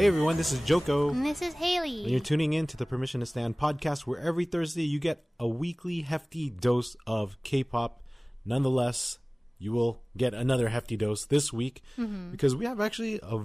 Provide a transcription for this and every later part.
Hey everyone, this is Joko. And this is Haley. And you're tuning in to the Permission to Stan podcast, where every Thursday you get a weekly hefty dose of K pop. Nonetheless, you will get another hefty dose this week Mm-hmm. because we have actually a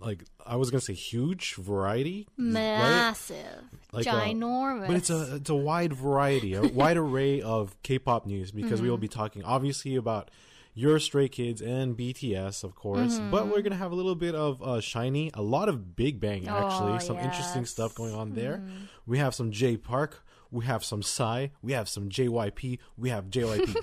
like, I was going to say huge variety. right? Massive. Like, uh, ginormous. But it's a it's a wide variety, a wide array of K-pop news because we will be talking obviously about your Stray Kids and BTS, of course. Mm-hmm. But we're gonna have a little bit of uh, SHINee, a lot of Big Bang actually, Oh, some interesting stuff going on there. Mm-hmm. We have some Jay Park. We have some Psy, we have some JYP, we have JYP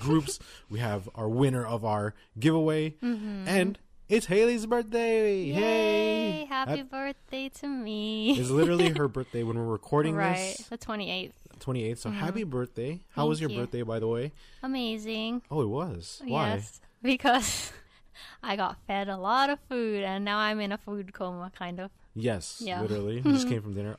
groups, we have our winner of our giveaway, mm-hmm. and it's Haley's birthday! Yay! Hey, Happy That birthday to me. it's literally her birthday when we're recording right. this. The 28th. 28th. So happy birthday. How was your you. birthday, by the way? Amazing. Oh, it was. Why? Yes. Because I got fed a lot of food and now I'm in a food coma, kind of. Yes, Yeah. literally. Just came from dinner.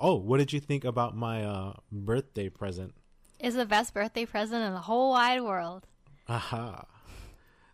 Oh, what did you think about my uh, birthday present? It's the best birthday present in the whole wide world. Aha.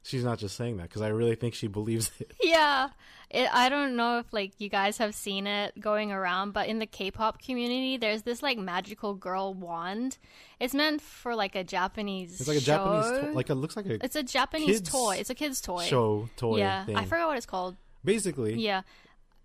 She's not just saying that because I really think she believes it. Yeah. It, I don't know if like you guys have seen it going around, but in the K-pop community, there's this like magical girl wand. It's meant for like a Japanese. It's like a Japanese, show. to- like it looks like a It's a Japanese toy. It's a kid's toy. show toy yeah, thing. I forgot what it's called. Basically, Yeah,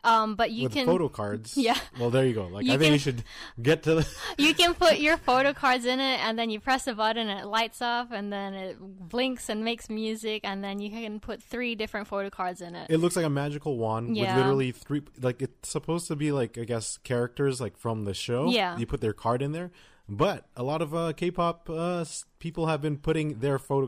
um, but you with can photo cards. Yeah. Well, there you go. Like You I think can- you should get to the. you can put your photo cards in it, and then you press a button, and it lights up, and then it blinks and makes music, and then you can put three different photo cards in it. It looks like a magical wand Yeah. with literally three. Like it's supposed to be like I guess characters like from the show. Yeah. You put their card in there, but a lot of uh, K-pop uh, people have been putting their photo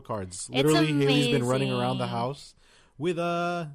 cards. Literally, Haley's been running around the house with uh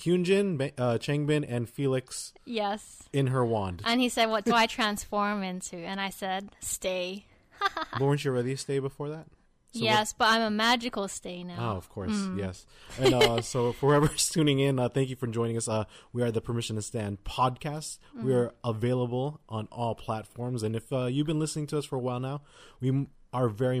Hyunjin, uh, Changbin, and Felix yes. in her wand. And he said, "What do I transform into?" And I said, "Stay." but weren't you ready to stay before that? So what- yes, but I'm a magical stay now. Oh, of course, Mm. yes. And uh, so, for whoever's tuning in, uh, thank you for joining us. Uh, we are the Permission to Stan podcast. We Mm. are available on all platforms, and if uh, you've been listening to us for a while now, we m- are very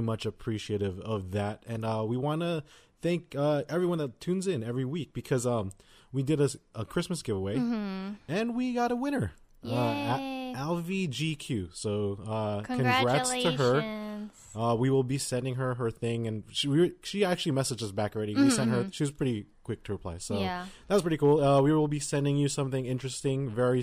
much appreciative of that. And uh, we want to thank uh, everyone that tunes in every week because um, we did a, a Christmas giveaway, and we got a winner. Uh, Mm-hmm. Yay. Alvy GQ. So, uh, congrats Congratulations. to her. Uh, we will be sending her her thing, and she we, she actually messaged us back already. We sent her. She was pretty quick to reply, so Mm-hmm, Yeah. that was pretty cool. Uh, we will be sending you something interesting very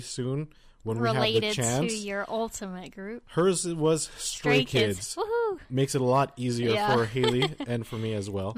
soon when we have the chance. Related to your ultimate group, Hers was Stray, Stray Kids. Woohoo! Makes it a lot easier Yeah. Mm-hmm. for Haley and for me as well.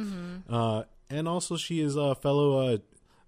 Uh, and also, she is a fellow uh,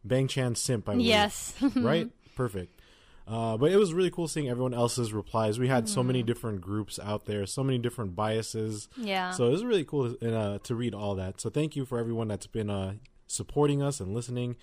Bang Chan simp. I believe. Yes. right? Perfect. Uh, but it was really cool seeing everyone else's replies. We had so Mm-hmm. many different groups out there, so many different biases. Yeah. So it was really cool to, uh, to read all that. So thank you for everyone that's been uh, supporting us and listening,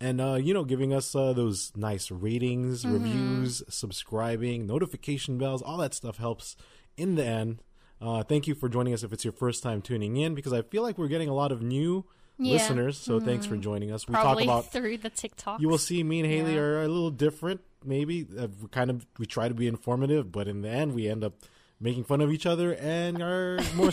and uh, you know, giving us uh, those nice ratings, Mm-hmm. reviews, subscribing, notification bells. All that stuff helps in the end. Uh, thank you for joining us if it's your first time tuning in, because I feel like we're getting a lot of new Yeah. listeners. So thanks for joining us. We Probably talk about through the TikTok. you will see me and Haley Yeah. are a little different. Maybe uh, we kind of we try to be informative, but in the end we end up making fun of each other and are more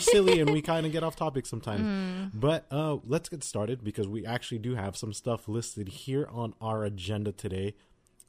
silly, and we kind of get off topic sometimes. Mm. But uh, let's get started because we actually do have some stuff listed here on our agenda today.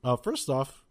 Uh, first off,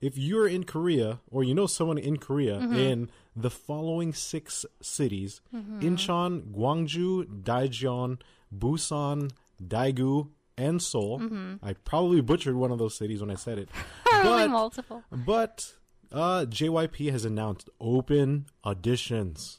if you're in Korea or you know someone in Korea Mm-hmm. in the following six cities Incheon, Gwangju, Daejeon, Busan, Daegu, and Seoul. Mm-hmm. I probably butchered one of those cities when I said it. Probably but multiple. but uh, JYP has announced open auditions.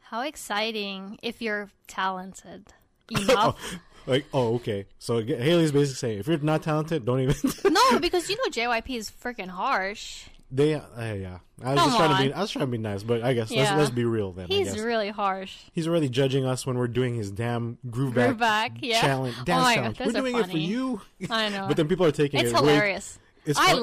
How exciting if you're talented enough. Like, oh, okay. So Haley's basically saying, if you're not talented, don't even. no, because you know JYP is freaking harsh. They, uh, yeah. I was Come just trying to be. on. I was trying to be nice, but I guess let's let's be real then. I He's guess. really harsh. He's already judging us when we're doing his damn groove back, Groove back, yeah. challenge Oh dance my challenge. We're are doing it for funny. you. I know. but then people are taking it's it. really- hilarious. it's I fun-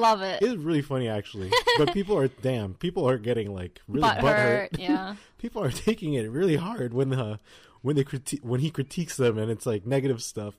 love it. It's really funny actually. but people are damn. People are getting like really Butt butthurt. hurt. Yeah. people are taking it really hard when the when they criti- when he critiques them and it's like negative stuff.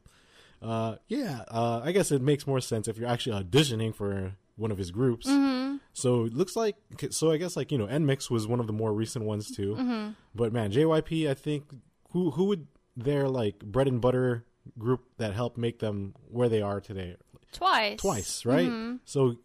Uh, yeah, uh, I guess it makes more sense if you're actually auditioning for one of his groups. Mm-hmm. So it looks like so I guess like you know NMIXX was one of the more recent ones too. Mm-hmm. But man, JYP, I think who who would their like bread and butter group that helped make them where they are today Twice. twice, right? Mm-hmm. So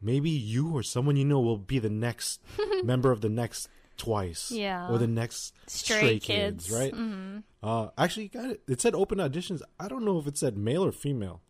maybe you or someone you know will be the next member of the next twice, Yeah. or the next Stray stray, Kids. kids, right? Uh, actually, got it. It said open auditions. I don't know if it said male or female.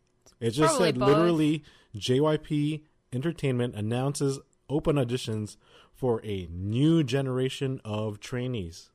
It just Probably said both. literally JYP Entertainment announces open auditions for a new generation of trainees.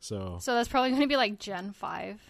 So, So that's probably going to be like Gen 5.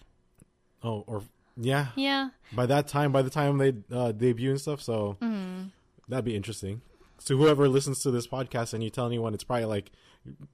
oh, or yeah, Yeah. by that time, by the time they uh, debut and stuff, so Mm-hmm. that'd be interesting. So whoever listens to this podcast and you tell anyone, it's probably like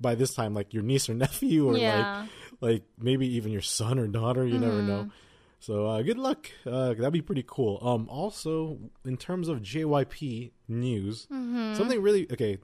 by this time, like your niece or nephew, or Yeah. like like maybe even your son or daughter. You never know. Mm-hmm. So uh, good luck. Uh, that'd be pretty cool. Um, also in terms of JYP news, Mm-hmm. something really okay.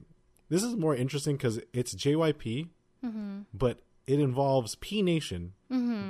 This is more interesting because it's JYP, Mm-hmm. but it involves P Nation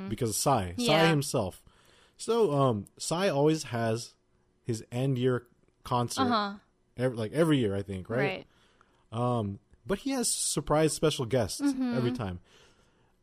because Psy, Psy Yeah. himself. So um, Psy always has his end year concert, Uh huh. ev- like every year, I think, Right. um, but he has surprise special guests Mm-hmm. every time.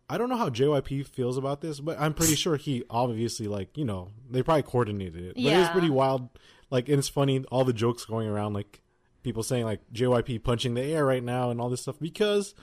I don't know how JYP feels about this, but I'm pretty sure he obviously like you know they probably coordinated it. But it was pretty wild. Like and it's funny all the jokes going around like people saying like JYP punching the air right now and all this stuff because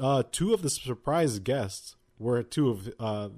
uh, two of the surprise guests were two of uh,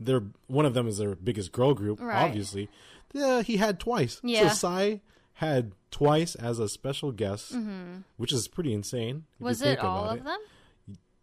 their one of them is their biggest girl group Right. obviously. Yeah, he had twice. Yeah. So Psy had twice as a special guest, which is pretty insane. Mm-hmm. Was it all of them?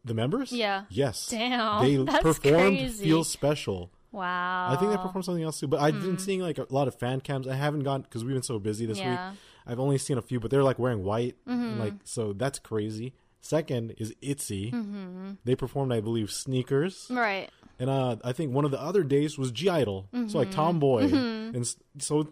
The members? Yeah. Yes. Damn, They that's performed crazy. Feel Special. Wow. I think they performed something else too, but I've been seeing like a lot of fan cams. I haven't gone because we've been so busy this Yeah. Mm-hmm. week. I've only seen a few, but they're like wearing white, and, like so that's crazy. Second is Itzy. Mm-hmm. They performed, I believe, Sneakers, Right. and uh, I think one of the other days was (G)I-DLE. So Mm-hmm. like Tomboy, and so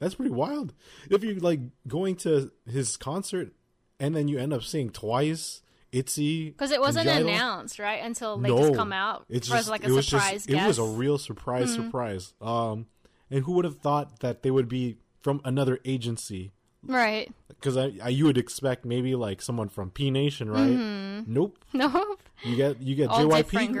that's pretty wild. If you're like going to his concert and then you end up seeing twice Itzy Because it wasn't announced, right? Until they no, just come out It's as just like it a was surprise just it was a real surprise surprise. Um, and who would have thought that they would be from another agency? right. Because I, I you would expect maybe like someone from P Nation, right? Nope. nope. You get you get Mm-hmm. All JYP different group.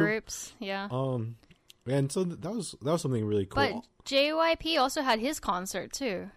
groups. Yeah. Um, and so that was that was something really cool. But JYP also had his concert too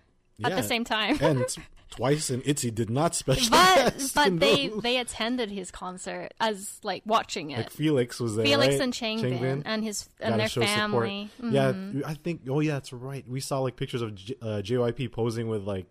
at the same time. and twice and Itzy did not special but but they those. they attended his concert as like watching it. like Felix was there. Felix right? and Changbin and his and Gotta their family. Mm-hmm. Yeah, I think. Oh yeah, that's right. We saw like pictures of J- uh, JYP posing with like,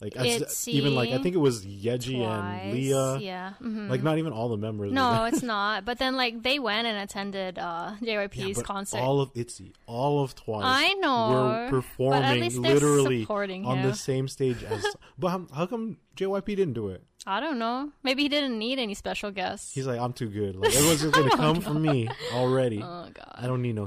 like I s- Itzy, even like I think it was Yeji and Lia. Yeah. mhm. Like not even all the members. No, it's not. But then like they went and attended uh Yeah, JYP's but concert. all of Itzy, all of Twice. I know, were performing literally on the same stage as. but how, how come JYP didn't do it? I don't know. Maybe he didn't need any special guests. He's like, I'm too good. Like everyone's just gonna come for me already. oh god. I don't need no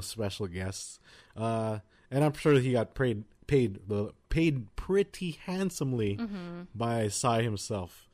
special guests. Uh, and I'm sure he got paid paid the paid pretty handsomely Mm-hmm. by Psy himself.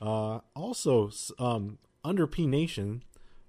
Uh, also, um, under P Nation,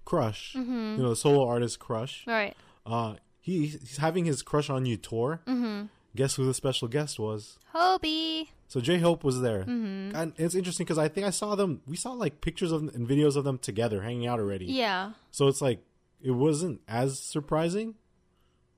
Crush, Mm-hmm. you know, the solo artist Crush. Right. Uh, he, he's having his Crush on You tour. Mm-hmm. Guess who the special guest was? Hobi. So J Hope was there, Mm-hmm. and it's interesting because I think I saw them. We saw like pictures of and videos of them together hanging out already. Yeah. So it's like it wasn't as surprising,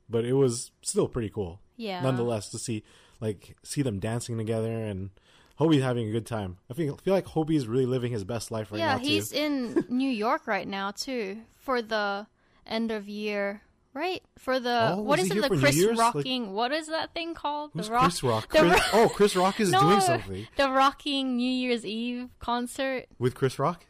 but it was still pretty cool. Yeah. Nonetheless, to see like see them dancing together and Hobi's having a good time. I feel feel like Hobi's really living his best life right yeah, now too. he's in New York right now too for the end of year, right? For the Oh, what is is it? The Chris Year's? Like- rocking. what is that thing called? The rock, Chris Rock? Chris, Ro- oh, Chris Rock is no, doing something The rocking New Year's Eve concert. with Chris Rock.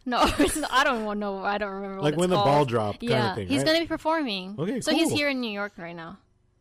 No, I don't know. I don't remember. Like when it's the ball drop Yeah, thing, he's right? gonna be performing. Okay, so he's here in New York right now.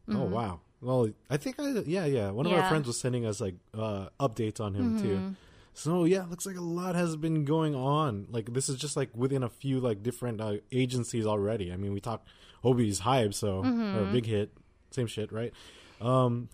Oh mm-hmm. wow. Well, I think I yeah yeah. One of our Mm-hmm. Friends was sending us like uh, updates on him too. So yeah, looks like a lot has been going on. Like this is just like within a few like different uh, agencies already. I mean, we talked Hobi's HYBE, so or big hit, same shit, right? Um,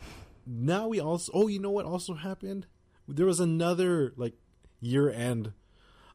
now we also. Oh, you know what also happened? There was another like year end,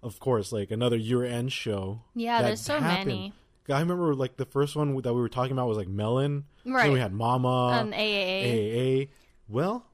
of course, like another year end show. Yeah, there's so many. I remember like the first one that we were talking about was like Melon. Then Right. we had Mama And AAA. AAA. Well,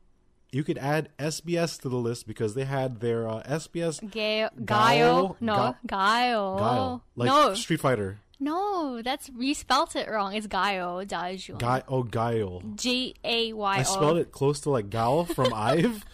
you could add SBS to the list because they had their uh, SBS Guile? Gayo, no, Gayo, Guile, like no, Street Fighter. no, that's we spelt it wrong. It's Gayo, Daejeon, Guy, oh, Guile. G A Y O. I spelled it close to like Guile from Ive,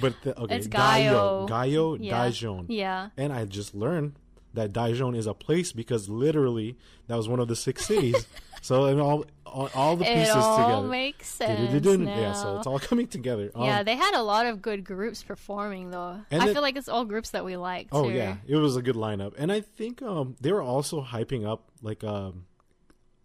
but the, okay, It's Gayo, Gayo. Gayo, Yeah. Daejeon. Yeah. And I just learned that Daejeon is a place because literally that was one of the six cities. so and all, all all the It pieces all together. makes sense. Yeah, so it's all coming together. Um, yeah, they had a lot of good groups performing though. And I feel like it's all groups that we like too. Oh yeah, it was a good lineup, and I think um they were also hyping up like um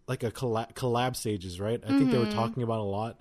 like a collab, collab stages, right? I think they Mm-hmm. were talking about a lot.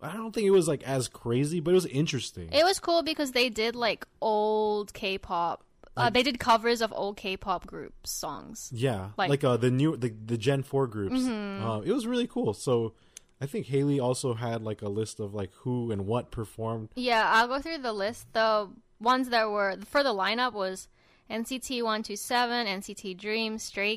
I don't think it was like as crazy, but it was interesting. It was cool because they did like old K-pop. Uh, they did covers of old K-pop groups songs. yeah, like, like- uh the new the the Gen Four groups. Mm-hmm. Uh, it was really cool. So I think Haley also had like a list of like who and what performed. Yeah, I'll go through the list. The ones that were for the lineup was NCT 127, NCT Dream, Stray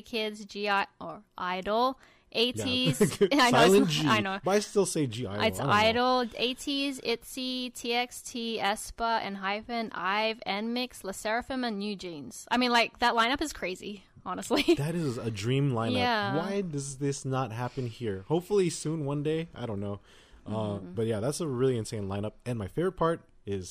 Kids, GI or Idol, ATEEZ. I know, Silent G. I know. but I still say G. Idol. It's I know. Idol, ATEEZ, ITZY, TXT, aespa, ENHYPEN, IVE, NMIXX, LE SSERAFIM, and New Jeans. I mean, like, that lineup is crazy, honestly. That is a dream lineup. Yeah. Why does this not happen here? Hopefully soon, one day. I don't know. Uh, Mm-hmm. but yeah, that's a really insane lineup. And my favorite part is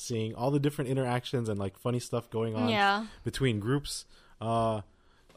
seeing all the different interactions and like funny stuff going on Yeah. between groups. Uh,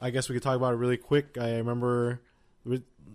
I guess we could talk about it really quick. I remember,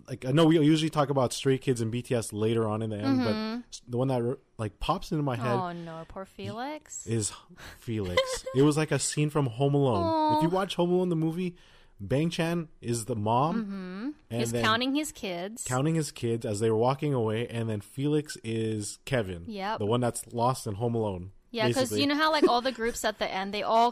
like, I know we usually talk about Stray Kids and BTS later on in the end, but the one that like pops into my head Mm-hmm. oh no, poor Felix. is Felix. it was like a scene from Home Alone. If you watch Home Alone the movie, Bang Chan is the mom, and Mm-hmm. He's counting his kids. counting his kids as they were walking away, and then Felix is Kevin, Yep. the one that's lost in Home Alone. Yeah, because you know how like all the groups at the end, they all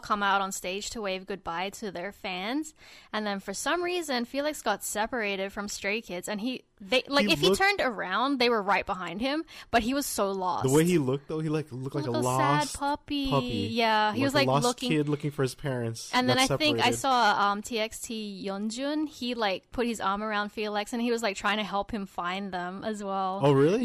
come out on stage to wave goodbye to their fans, and then for some reason Felix got separated from Stray Kids, and he they like He if looked- he turned around, they were right behind him, but he was so lost. the way he looked though, he like looked like a Little lost sad puppy. puppy. Yeah, he was, like, a lost looking- kid looking for his parents. and then I got think I saw um, TXT Yeonjun. He like put his arm around Felix, and he was like trying to help him find them as well. Oh really?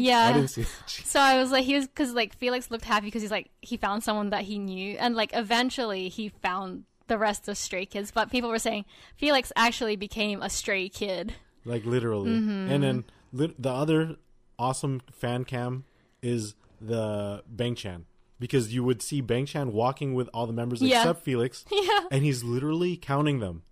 Yeah. I didn't see. So I was like, he was because like Felix looked happy because he's like he found someone that he knew, and like eventually he found the rest of Stray Kids. But people were saying Felix actually became a stray kid. Like literally. Mm-hmm. And then lit- the other awesome fan cam is the Bang Chan because you would see Bang Chan walking with all the members Yeah. except Felix, Yeah, and he's literally counting them.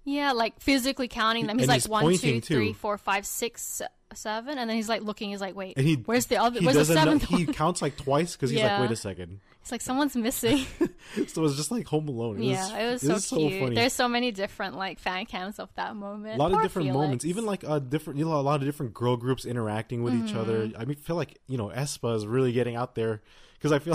yeah, like physically counting them. He's And like he's one, two, three, four, five, six, se- seven, and then he's like looking. He's like, wait, And he where's the other? He Where's the doesn't know- seventh He counts like twice because he's like, wait a second. It's like someone's missing. So it's just like Home Alone. It yeah, it was it so cute. funny. There's so many different like fan cams of that moment. a lot Poor of different Felix. moments, even like a different, you know, a lot of different girl groups interacting with each other. Mm-hmm. I mean, feel like you know, aespa is really getting out there because I feel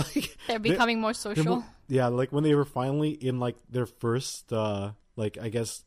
like they're becoming more they're social. yeah, like when they were finally in like their first, uh like I guess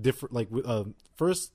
different, like with uh, first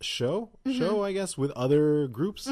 show, Mm-hmm. show I guess with other groups.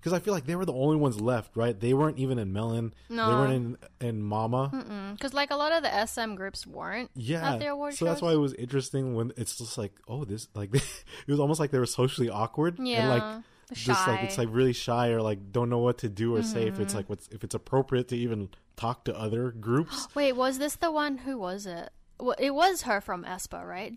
Because I feel like they were the only ones left, right? They weren't even in Melon. No, they weren't in in Mama. Because like a lot of the SM groups weren't Yeah, at the award so that's why it was interesting when it's just like, oh, this like it was almost like they were socially awkward and Yeah, like just like it's like really shy or like don't know what to do or say if Mm-hmm. it's like what's if it's appropriate to even talk to other groups. Wait, was this the one? Who was it? Well, it was her from aespa, right?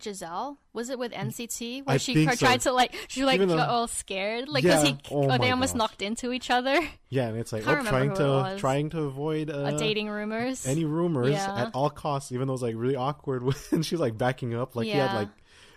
Giselle. Was it with NCT where I she think her- so. tried to like she like though- got all scared, like because Yeah. he Oh oh, they almost gosh. knocked into each other. Yeah, and it's like oh, trying to trying to avoid uh, uh, dating rumors. any rumors Yeah. at all costs, even though it's like really awkward when she's like backing up, like he had Yeah. like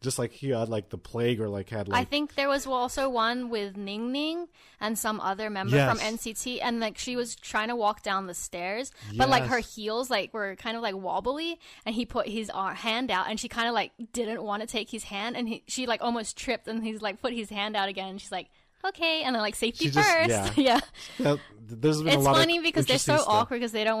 just like he had like the plague or like had like I think there was also one with Ning Ning and some other member from NCT, and like she was trying to walk down the stairs, but like her heels like were kind of like wobbly, and he put his uh, hand out, and she kind of like didn't want to take his hand, and he, she like almost tripped, and he's like put his hand out again, and she's like, okay, and then like safety She just- first. yeah. there's been a It's funny because they're so stuff. awkward because they don't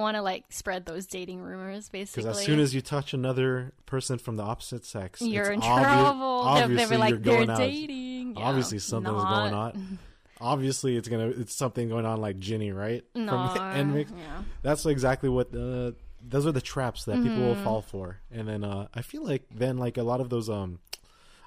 want to like spread those dating rumors. Basically, Because as soon as you touch another person from the opposite sex, you're it's in obvi- trouble. Obviously, be like you're they're dating. Yeah, Obviously, something's going on. Obviously, it's gonna it's something going on like Jennie, right? No, yeah. That's exactly what uh, those are the traps that people Mm-hmm. will fall for. And then uh, I feel like then like a lot of those um,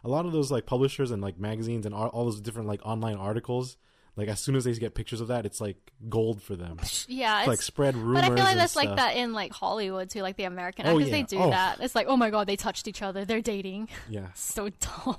a lot of those like publishers and like magazines and all, all those different like online articles. Like as soon as they get pictures of that, it's like gold for them. Yeah, It's like spread rumors. but I feel like that's like that in like Hollywood too, like the American Oh, actors. yeah. They do Oh. that. It's like, oh my god, they touched each other. They're dating. Yeah. so dumb.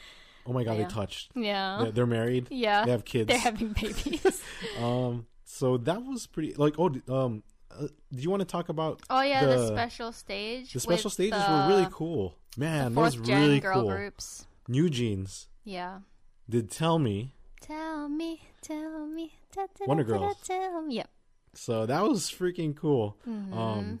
Oh my god, Yeah. they touched. Yeah. They're, they're married. Yeah. They have kids. They're having babies. Um. So that was pretty. Like, oh, um, uh, do you want to talk about? oh yeah, the, the special stage. The special stages the were really cool. Man, Fourth those really girl cool. groups. New Jeans Yeah. did tell me. Tell me, tell me. Da, da, Wonder da, da, Girls. Tell me. Yep. So that was freaking cool. Um,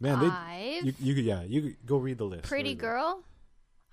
man, they Five. you, you could- yeah you could go read the list. Pretty There you go. girl.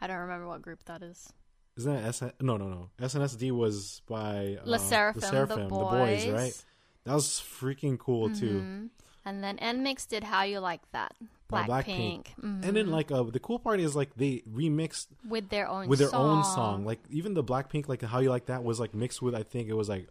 I don't remember what group that is. Isn't that SN? No, no, no. SNSD was by uh, LE SSERAFIM, the, boys. right? That was freaking cool too. And then NMIXX did How You Like That. Blackpink. And then like uh, the cool part is like they remixed With their own with their song. own song. Like even the Blackpink, like how you like that was like mixed with I think it was like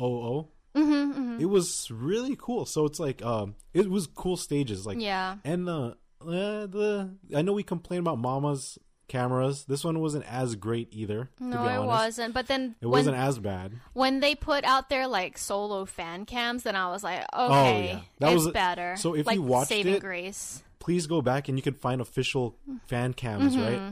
OO. Mm-hmm, It was really cool. So it's like um, it was cool stages. Like Yeah. and the uh, the I know we complain about Mama's cameras. This one wasn't as great either. No, it wasn't. But then It when, wasn't as bad. when they put out their like solo fan cams, then I was like, okay, Oh, yeah. That it's was- better. so if like you watched Saving it, Grace. Please go back and you can find official fan cams, right?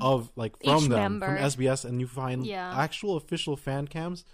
Of like from Mm-hmm. Each them member. from SBS, and you find Yeah. actual official fan cams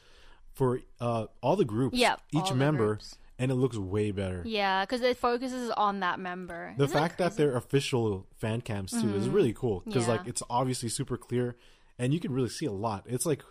for uh all the groups, Yeah, each member, groups. And it looks way better. Yeah, because it focuses on that member. the Isn't fact that they're official fan cams too is really cool because Mm-hmm. Yeah. like it's obviously super clear, and you can really see a lot. It's like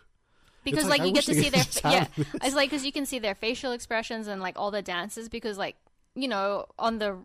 because like, like, you get to see their yeah this. it's like because you can see their facial expressions and like all the dances because like you know on the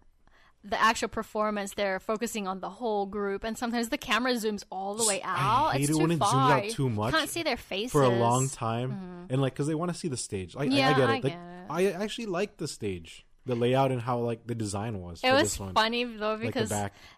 the actual performance they're focusing on the whole group and sometimes the camera zooms all the way out hate it's it too when it zooms out too much you can't see their faces for a long time, mm-hmm. and like because they want to see the stage. I, I- I, Yeah, get it. I like, get it. I actually like the stage, the layout, and how like the design was. it for was this one. funny though because.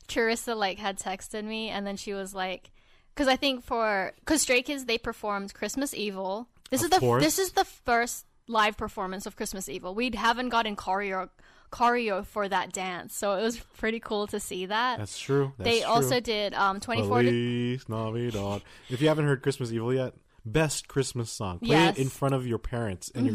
Charissa like had texted me and then she was like because I think for because Stray Kids they performed Christmas EveL this Of is the course. this is the first live performance of Christmas EveL we haven't gotten choreo choreo for that dance so it was pretty cool to see that That's true. That's they true. also did um 24 to, Feliz Navidad. If you haven't heard Christmas EveL yet, best Christmas song. Play Yes. it in front of your parents and your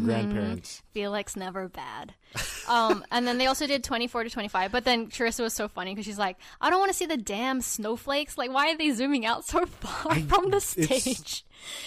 grandparents. Felix never bad. Um, and then they also did 24 to 25. But then Charissa was so funny because she's like, I don't want to see the damn snowflakes. Like, why are they zooming out so far from the stage?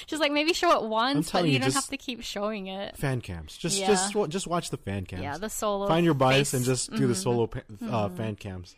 She's like, maybe show it once, but you, you, don't have to keep showing it. Fan cams. Just Yeah. just just watch the fan cams. Yeah, the solo. Find your bias face. and just do the solo uh, fan cams.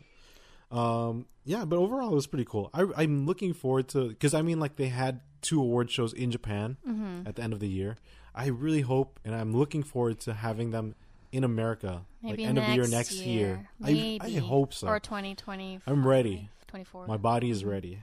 Um, yeah, but overall it was pretty cool. I, I'm looking forward to because I mean like they had two award shows in Japan Mm-hmm. at the end of the year. I really hope and I'm looking forward to having them in America maybe like end of the year next year. Maybe. I I hope so. Or 2020. I'm ready. 24. My body is ready.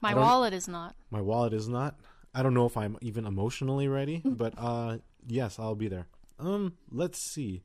My wallet is not. My wallet is not. I don't know if I'm even emotionally ready, but uh yes, I'll be there. Um, let's see.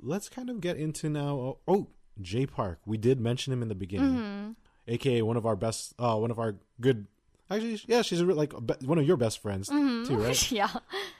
Let's kind of get into now. Oh, oh Jay Park. We did mention him in the beginning, aka one of our best, uh, one of our good. Actually, yeah, she's like one of your best friends too, right? yeah.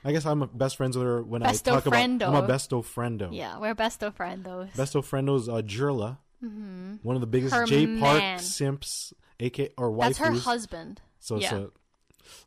I guess I'm a best friends with her when Besto I talk about. I'm a friendo. besto friendo. Yeah, we're besto friendos. Besto friendo's uh, Jurla, one of the biggest Her Jay Park simps, aka or wife. That's her husband. So yeah. a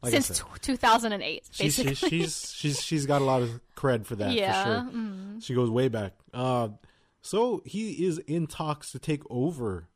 like Since t- 2008, she's, basically. she's she's she's she's got a lot of cred for that Yeah, for sure. She goes way back. Uh, so he is in talks to take over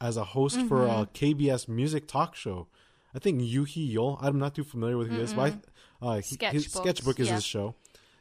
as a host for a Mm-hmm. KBS music talk show. I think Yoo Hee-yeol. I'm not too familiar with who he is, but I, uh, he- his sketchbook is yeah. his show.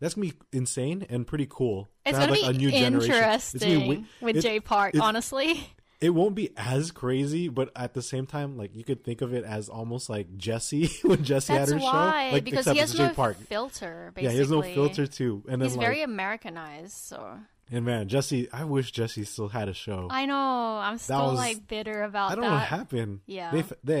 That's gonna be insane and pretty cool. It's have, gonna like, be a new generation. It's interesting gonna be wi- with it- Jay Park. it- honestly, it won't be as crazy, but at the same time, like you could think of it as almost like Jessi when Jessi that's had her why show, like because he has no Park. filter. Basically, Yeah, he has no filter too. And then He's like, very Americanized. So and man, Jessi, I wish Jessi still had a show. I, know I'm still was- like bitter about that. I don't that. know what happened. Yeah. they f- they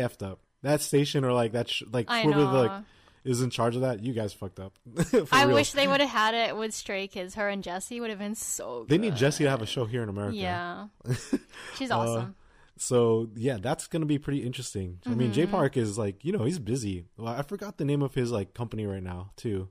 effed up that station or like that sh- like I know. like, is in charge of that, you guys fucked up. I real. wish they would have had it with Stray Kids. Her and Jessi would have been so. Good. they need Jessi to have a show here in America. Yeah, she's Uh, awesome. So yeah, that's gonna be pretty interesting. I mean, Mm-hmm. Jay Park is like you know he's busy. Well, I forgot the name of his like company right now too.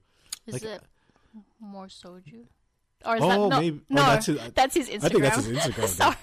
Is like- it more soju? Or is Oh, that no? maybe- oh, no, that's his- that's his Instagram. I think that's his Instagram, Sorry,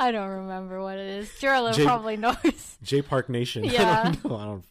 I don't remember what it is. Gerald J- probably knows. Jay Park Nation. I Yeah. don't know. I don't.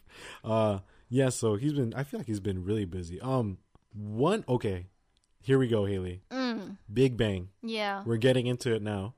Uh, yeah. So he's been. I feel like he's been really busy. Um, one. Okay, here we go, Haley. Mm, Big Bang. yeah, We're getting into it now.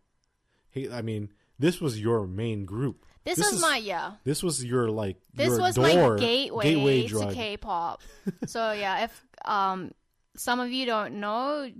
Hey, I mean, this was your main group. this, this was is- my yeah. This was your like. This your was door, my gateway, to drug. K-pop. so yeah, if um some of you don't know,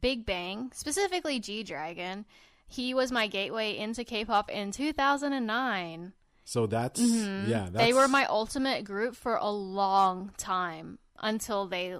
Big Bang, specifically G Dragon, he was my gateway into K-pop in 2009. So that's yeah. That's, Mm-hmm. They were my ultimate group for a long time until they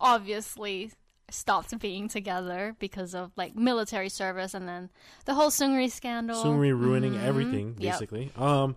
obviously stopped being together because of like military service and then the whole Seungri scandal. Seungri ruining everything Mm-hmm. Yep. basically. Um,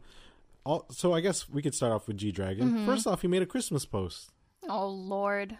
all, so I guess we could start off with G Dragon. Mm-hmm. First off, he made a Christmas post. Oh lord.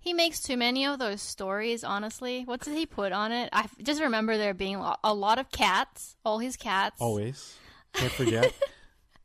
He makes too many of those stories, honestly. What did he put on it? I f- just remember there being a lot of cats, all his cats. Always can't forget.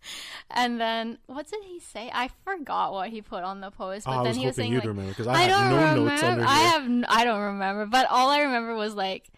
And then what did he say? I forgot what he put on the post, but Oh, I then was he was saying like, remember I, I don't no remember. I have n- I don't remember, but all I remember was like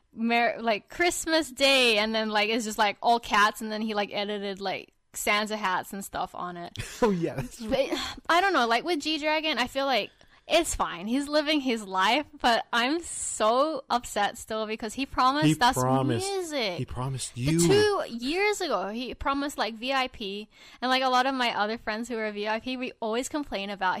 Mer- like Christmas Day and then like it's just like all cats and then he like edited like Santa hats and stuff on it. oh yeah, But I don't know, like with G Dragon, I feel like it's fine. He's living his life, but I'm so upset still because he promised he us promised. music. He promised The you. two years ago, he promised like VIP, and like a lot of my other friends who are VIP, we always complain about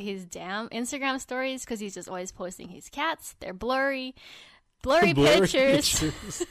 his damn Instagram stories because he's just always posting his cats. They're blurry, blurry, Blurry pictures, pictures.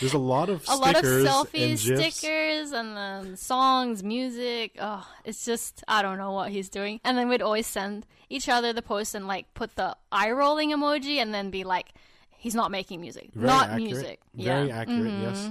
There's a lot of a lot of stickers and selfies, stickers, and then songs, music. Oh, it's just I don't know what he's doing. And then we'd always send each other the post and like put the eye rolling emoji, and then be like, "He's not making music, Very not accurate. music." Very yeah. accurate. Mhm. Yes.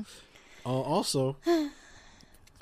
Uh, also,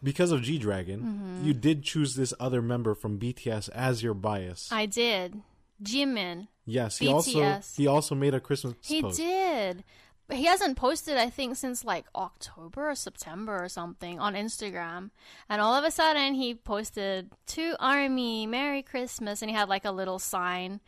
because of G Dragon, Mm-hmm. you did choose this other member from BTS as your bias. I did. Jimin. yes, he also BTS. he also made a Christmas He post. did. He hasn't posted, I think, since like October or September or something on Instagram. And all of a sudden, he posted to Army, Merry Christmas, and he had like a little sign.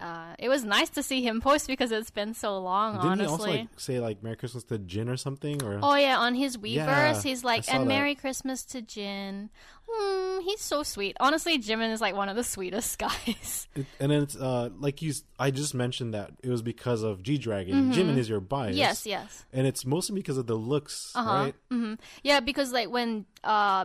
Uh, it was nice to see him post because it's been so long, Didn't honestly. he also like say like Merry Christmas to Jin or something? Or Oh yeah, on his Weverse, Yeah, he's like, "And that. Merry Christmas to Jin." Hmm, he's so sweet. Honestly, Jimin is like one of the sweetest guys. It- and then it's uh like you I just mentioned that it was because of G Dragon. Jimin is your bias. Mm-hmm. yes, yes. And it's mostly because of the looks, Uh-huh. right? hmm Yeah, because like when uh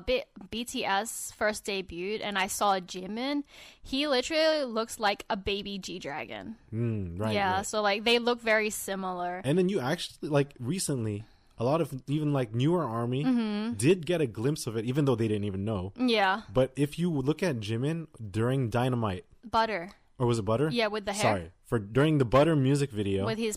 B- BTS first debuted and I saw Jimin, he literally looks like a baby G Dragon. Mm, right. yeah, right. so like they look very similar. And then you actually like recently a lot of even like newer army Mm-hmm. did get a glimpse of it even though they didn't even know. yeah, But if you look at Jimin during Dynamite butter or was it Butter? Yeah, with the hair. Sorry. For during the Butter music video, with his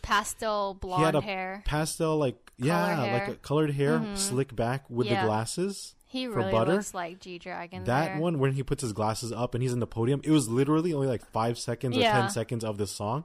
pastel he blonde had a hair. pastel like yeah, like hair. Mm-hmm. a colored hair slick back with Yeah. the glasses. He for really Butter. looks like G Dragon. That there. one when he puts his glasses up and he's in the podium, it was literally only like five seconds or ten seconds of this song.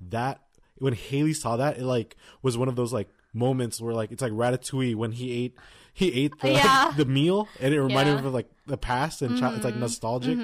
That when Haley saw that, it like was one of those like moments where like it's like Ratatouille when he ate he ate the, Yeah. the meal and it reminded Yeah. Mm-hmm. him of like the past and chi- it's like nostalgic.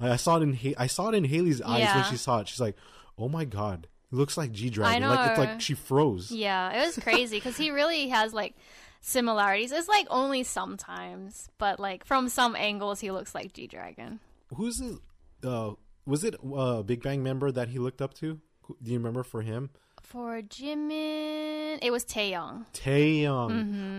Like, I saw it in ha- I saw it in Haley's eyes when she saw it. She's like, "Oh my god, it looks like G Dragon." Like it's like she froze. Yeah, it was crazy because he really has like similarities. It's like only sometimes, but like from some angles, he looks like G Dragon. Who's it? Uh, was it uh, Big Bang member that he looked up to? Do you remember for him? For Jimin, it was Taeyang. Taeyang.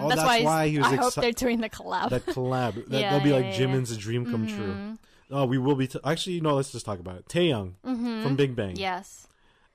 Oh, that's, why, why, he was I hope they're doing the collab. that collab. That, Yeah, that'll be yeah, like yeah, Mm-hmm. Jimin's dream come true. Oh, we will be. T- Actually, no. Let's just talk about it. Taeyang from Big Bang, Mm-hmm. yes,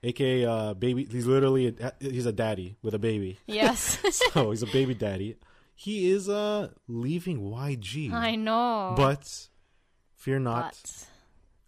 aka uh, baby. He's literally a, he's a daddy with a baby. yes, so he's a baby daddy. He is uh leaving YG, I know. but fear not. But-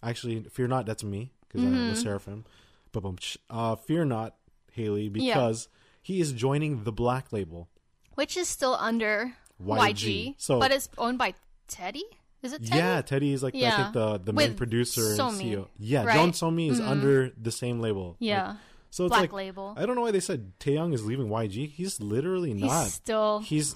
Actually, fear not. That's me because Mm-hmm. I'm the seraphim. But uh, fear not, Haley, because he is joining the Black Label. which is still under YG. YG, So- but it's owned by Teddy. Is it Teddy? Yeah, Teddy is like I think the the main With producer and Somi, CEO. Yeah, right? Mm-hmm. Jeon Somi is under the same label. Like, Yeah. so it's Black like label. I don't know why they said Taeyang is leaving YG. He's literally He's not. still. He's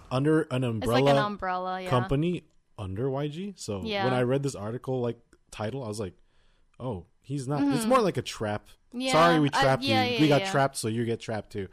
under an it's umbrella, like an umbrella. Yeah. company under YG. So Yeah. when I read this article like title, I was like, oh, he's not. It's more like a trap. Yeah, Sorry, we uh, trapped yeah, you. yeah, we got trapped, so you get trapped too.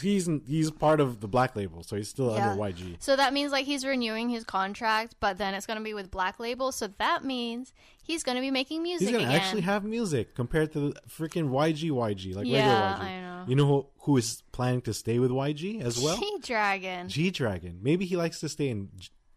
He's he's part of the black label, so he's still under YG. So that means like he's renewing his contract, but then it's gonna be with Black Label. So that means he's gonna be making music He's gonna again. actually have music compared to the freaking YG YG, like Yeah, regular YG. I know. You know who, who is planning to stay with YG as well? G Dragon. G Dragon. Maybe he likes to stay in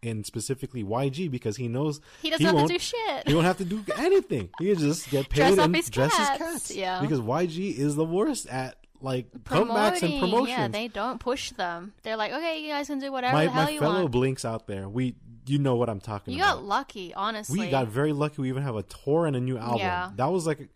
in specifically YG because he knows He doesn't have to do shit. He won't have to do anything. He can just get paid Dress and his dress cats. his cats. Yeah. Because YG is the worst at like comebacks and Promoting. promotions. Yeah, they don't push them. They're like, okay, you guys can do whatever my the hell my you fellow want. blinks out there, we you know what I'm talking You about. got lucky, honestly. we got very lucky. We even have a tour and a new album. Yeah. That was like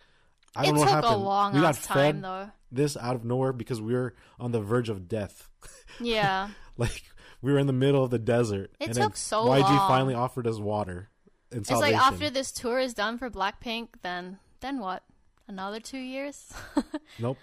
I don't know took what happened. long we got time fed though. this out of nowhere because we were on the verge of death. Yeah. like we were in the middle of the desert. It and took so YG long. YG finally offered us water and It's like after this tour is done for Blackpink, then then what? Another two years? Nope.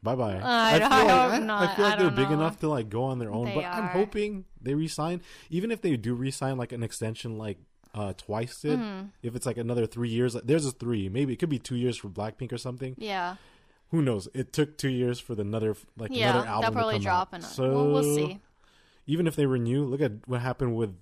Bye bye. I feel don't- like, I I, feel I like they're big know. enough to like go on their own, They but I'm hoping they resign. Even if they do resign like an extension, like uh twice did. Mm-hmm. If it's like another three years, like, there's a three. Maybe it could be two years for Blackpink or something. yeah. Who knows? It took two years for the another like Yeah. another album They'll probably to come drop out. in So we'll, we'll see. Even if they renew, look at what happened with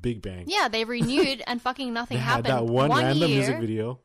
Big Bang. Yeah, they renewed and fucking nothing they had happened. that one, random year, music video.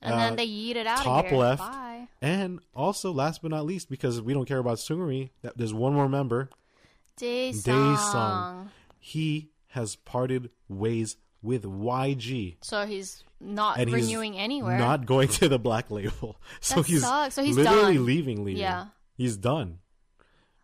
and uh, then they yeeted out top of here. left. Bye. And also, last but not least, because we don't care about Seungri, that there's one more member. Daysong. Daesung. He has parted ways with YG. So he's not And he's renewing anywhere. Not going to the black label. So That he's, sucks. So he's literally done. leaving. Leaving. Yeah. He's done.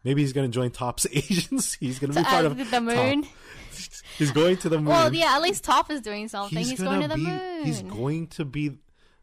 Maybe he's going to join Top's agency. He's going to to be part of the moon. Top. He's going to the moon. Well, yeah, at least Top is doing something. He's, going gonna the be, moon. He's going to be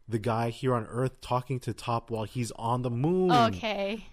the guy here on Earth talking to Top while he's on the moon. okay.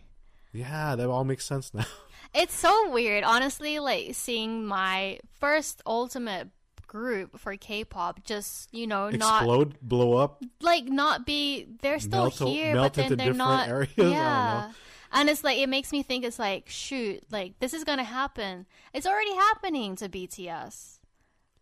Yeah, that all makes sense now. It's so weird, honestly. Like seeing my first ultimate group for K-pop just you know not Explode, blow up. like not be they're still Melt here melt but then into they're different not areas? I don't yeah know. And it's like it makes me think it's like shoot like this is gonna happen it's already happening to bts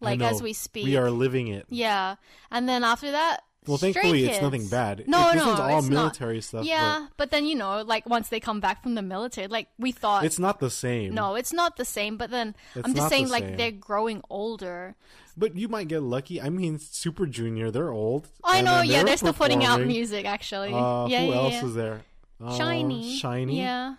like as we speak We are living it. yeah and then after that Well, thankfully, it's nothing bad. no This no one's all it's not. military stuff, yeah but then you know like once they come back from the military like we thought It's not the same. no it's not the same but then It's i'm just saying like they're growing older But you might get lucky. I mean, Super Junior, they're old. i know then yeah they're they're still putting out music actually Uh, yeah who yeah, else yeah. is there? Uh, SHINee SHINee. yeah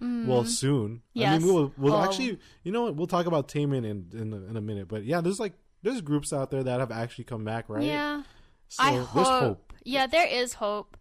mm. Well, soon. I mean, we'll, we'll Oh. actually, you know what? We'll talk about Taemin in, in, a- in a minute. But yeah, there's like, there's groups out there that have actually come back, right? yeah So I there's hope. hope. Yeah, there is hope.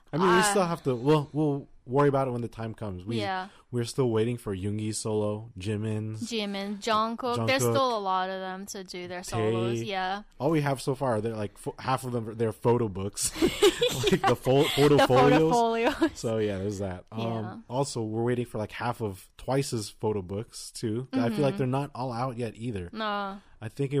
I mean, we Uh, still have to, we'll, we'll worry about it when the time comes. We, yeah, We're still waiting for Yoongi's solo, Jimin's. Jimin, Jungkook. There's still a lot of them to do their solos. Tae. Yeah, All we have so far, they're like fo- half of them, they're photo books, like the fo- photo the folios. So yeah, there's that. Um, Yeah. Also, we're waiting for like half of Twice's photo books too. I feel Mm-hmm. like they're not all out yet either. no, I think it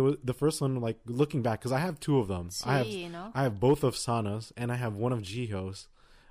was the first one. Like looking back, because I have two of them. I have you know? I have both of Sana's and I have one of Jihyo's.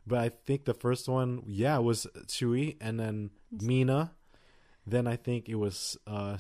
But I think the first one, yeah, was Chui and then Mina. Then I think it was uh,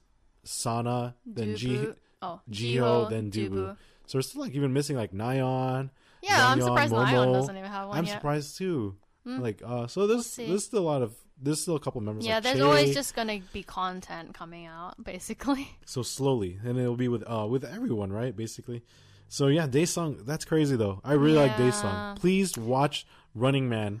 Sana, then Ji. Oh, Jihyo, then Dubu. Dubu. So we're still like even missing like Nyan. Yeah, I'm surprised Momo. doesn't even have one I'm yet. surprised too. Like, uh, so there's see. there's still a lot of there's still a couple members. Yeah, like there's Che. always just gonna be content coming out, basically. so slowly, and it'll be with uh with everyone, right? Basically. So yeah, Daesung, that's crazy though. I really like Yeah. Daesung. Please watch Running Man,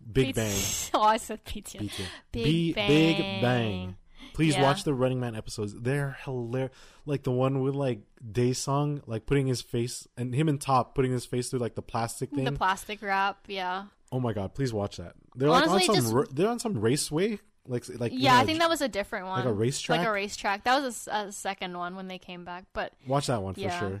Big Bang, oh, I said BTS. BTS. Big B- Bang. Big Bang. Please Yeah. watch the Running Man episodes. They're hilarious. Like the one with like Daesung, like putting his face and him and Top putting his face through like the plastic thing. The plastic wrap, yeah. oh my god, please watch that. They're like Honestly, on some just- ra- they're on some raceway, like like you Yeah, know, I think that was a different one. Like a racetrack? Like a racetrack. That was a second one when they came back. But Watch that one for Yeah, sure.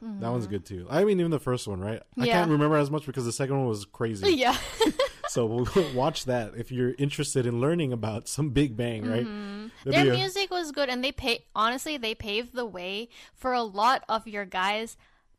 That one's good too. I mean, even the first one, right? I Yeah. can't remember as much because the second one was crazy. yeah, so we'll watch that if you're interested in learning about some Big Bang, right? Mm-hmm. their a- music was good, and they pay. Honestly, they paved the way for a lot of your guys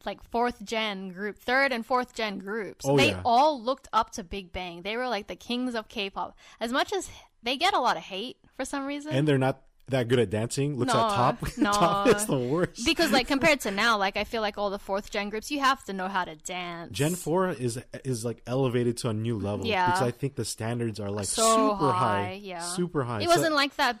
like fourth gen group, third and fourth gen groups. Oh, they yeah. all looked up to Big Bang. They were like the kings of K-pop. As much as they get a lot of hate for some reason. and they're not that good at dancing. Looks No, at top. no. top is the worst. because like compared to now, like I feel like all the fourth gen groups, you have to know how to dance. Gen four is is like elevated to a new level. Yeah. because I think the standards are like so super high, yeah, super high. It So- wasn't like that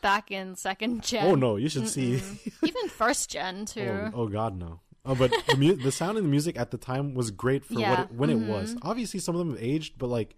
back in second gen. oh no, you should see. even first gen too. oh, oh god, no. Oh, but the, mu- the sound and the music at the time was great for what it, when it was. Mm-hmm. Obviously, some of them have aged, but like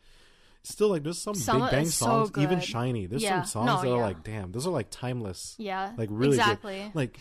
still, like there's some, Some Big Bang it's so songs, even. SHINee. There's Yeah. some songs No, that are like, damn, those are like timeless. Yeah, like really exactly. good. Like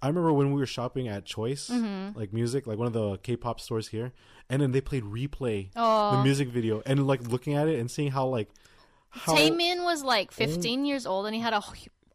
I remember when we were shopping at Choice, Mm-hmm. like music, like one of the K-pop stores here, and then they played replay Oh. the music video, and like looking at it and seeing how like how Taemin was like 15 years old and he had a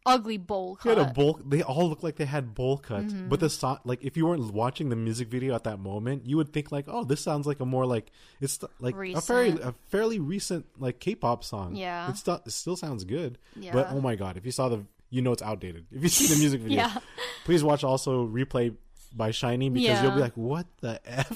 ugly bowl he cut. had a bowl. They all look like they had bowl cuts, Mm-hmm. but the song, like if you weren't watching the music video at that moment, you would think like, oh, this sounds like a more like it's like a fairly a fairly recent like K-pop song. Yeah. it, still it still sounds good. But oh my god, if you saw the, you know it's outdated. If you see the music video, Yeah. please watch also replay by SHINee because you'll be like, what the f?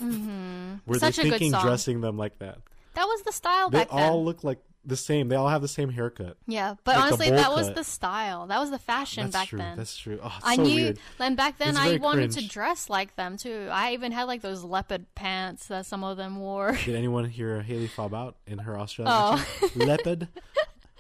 Were Such they thinking dressing them like that? that was the style They back then. They all look like the same. They all have the same haircut. yeah, but like honestly, that was the style. That was the fashion That's back true. then. That's true. Oh, I so knew, weird. and back then It's I wanted to dress like them too. I even had like those leopard pants that some of them wore. Did anyone hear Haley fob out in her Australian Oh. leopard?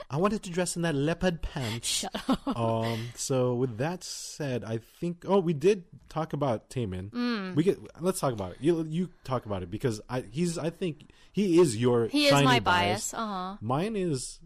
I wanted to dress in that leopard pants. Shut up. Um. So with that said, I think. Oh, we did talk about Taemin. Mm. We get. Let's talk about it. You you talk about it because I he's. I think he is your. He is my bias. Uh huh. Mine is.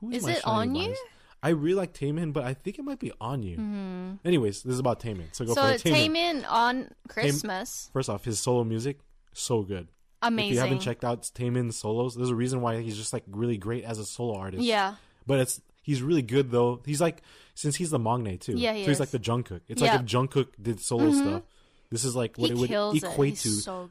Who Is my it on you? bias? I really like Taemin, but I think it might be on you. Anyways, this is about Taemin. So go Mm-hmm. So for it. Taemin. Taemin on Christmas, First off, his solo music so good. Amazing. If you haven't checked out Taemin's solos, there's a reason why he's just like really great as a solo artist. yeah, But it's he's really good though. He's like since he's the maknae too. Yeah, he so he's is. like the Jungkook. It's Yeah. like if Jungkook did solo stuff. This is like what He it would kills it. equate to so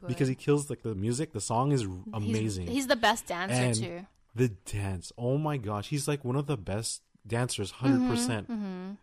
because he kills like the music. The song is amazing. He's, the best dancer and too. the dance. Oh my gosh, he's like one of the best dancers, 100 percent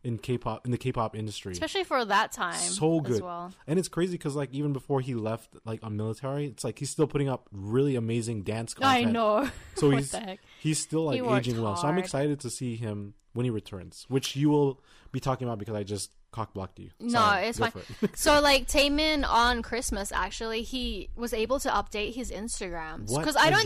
in K-pop in the K-pop industry. Mm-hmm, Especially for that time. so good As well. and it's crazy because like even before he left like on military it's like he's still putting up really amazing dance I know. so what he's the heck? he's still like aging well so i'm excited to see him when he returns which you will be talking about because i just cock blocked you No, Sorry, it's fine. it. so like Taemin on Christmas, actually, he was able to update his Instagrams because I don't,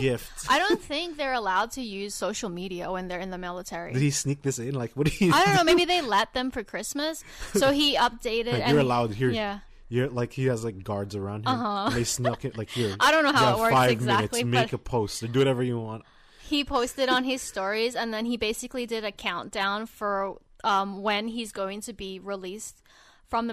gift. I don't think they're allowed to use social media when they're in the military. did he sneak this in like what do you I don't know. Maybe they let them for Christmas, so he updated. like and you're allowed here Yeah. you're like he has like guards around him and they snuck it like here Uh-huh. I don't know how it works five exactly, minutes make a post or do whatever you want he posted on his stories and then he basically did a countdown for um, when he's going to be released from the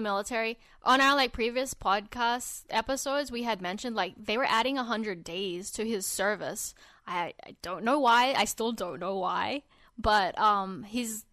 military on our like previous podcast episodes we had mentioned like they were adding 100 days to his service I, I don't know why i still don't know why but um his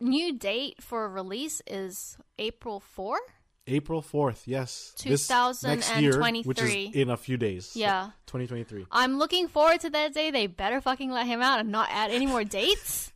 new date for release is april 4 April 4th, yes. This next year, which is 2023. in a few days. Yeah. 2023. I'm looking forward to that day. They better fucking let him out and not add any more dates.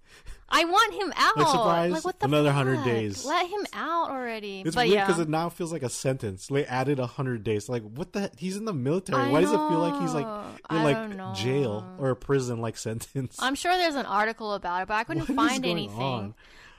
I want him out. Like, surprise, Like, what the another 100 days. Let him out already. It's but weird yeah, because it now feels like a sentence. They added a 100 days. Like, what the? He's in the military. I Why does it feel like he's like in I like jail or a prison like sentence? I'm sure there's an article about it, but I couldn't What find anything. on?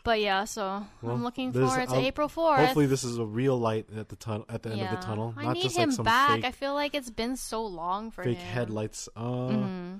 But yeah, so Well, I'm looking forward to I'll- April 4th. Hopefully, this is a real light at the tunnel at the end yeah. of the tunnel, I not need just him like some back. fake I feel like it's been so long for fake him. headlights. Uh, Mm-hmm.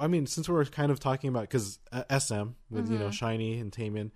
I mean, since we're kind of talking about because uh, SM with you know Mm-hmm. SHINee and Taemin,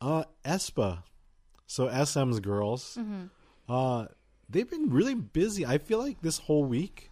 uh, aespa, so SM's girls, Mm-hmm. uh, they've been really busy. I feel like this whole week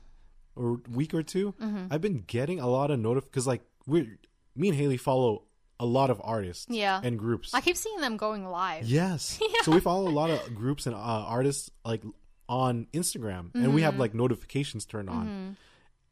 or week or 2 Mm-hmm. I've been getting a lot of notif because like we, me and Haley follow a lot of artists, Yeah. and groups. I keep seeing them going live. Yes. So we follow a lot of groups and uh, artists like on Instagram, and we Mm-hmm. have like notifications turned on.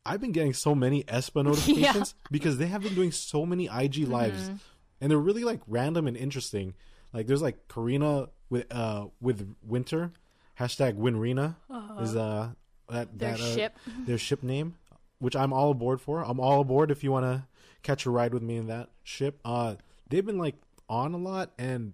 I've been getting so many aespa notifications because they have been doing so many IG lives, Mm-hmm. and they're really like random and interesting. Like there's like Karina with uh with Winter, hashtag Winrina is uh that. Their that, uh, ship. their ship name, which I'm all aboard for. I'm all aboard if you want to catch a ride with me in that ship. Uh, they've been like on a lot, and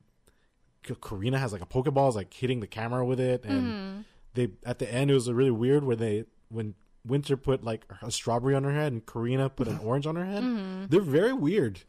Karina has like a Pokeball, is like hitting the camera with it, and they at the end it was really weird where they when Winter put like a strawberry on her head and Karina put an orange on her head. They're very weird.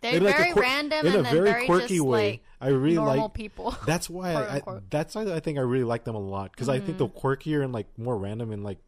They're In, like, a very quir- random in and a very very quirky way. Like, I really normal like people. That's why Quote, I, that's why I think I really like them a lot because I think the Mm-hmm. quirkier and like more random and like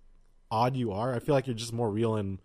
odd you are, I feel like you're just more real and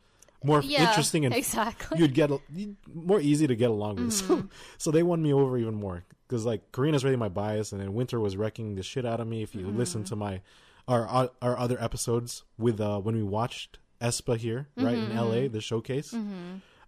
more Yeah, interesting and exactly. you'd get you'd- more easy to get along with. Mm-hmm. So, so they won me over even more because like Karina's really my bias, and then Winter was wrecking the shit out of me. If you listen Mm-hmm. to my our our other episodes with uh when we watched aespa here right Mm-hmm, in L.A. the showcase,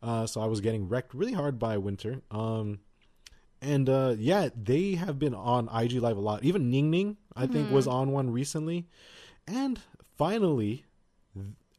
uh, so I was getting wrecked really hard by Winter. Um, and uh, yeah, they have been on IG Live a lot. Even Ning Ning, I think, was Mm-hmm. on one recently. And finally,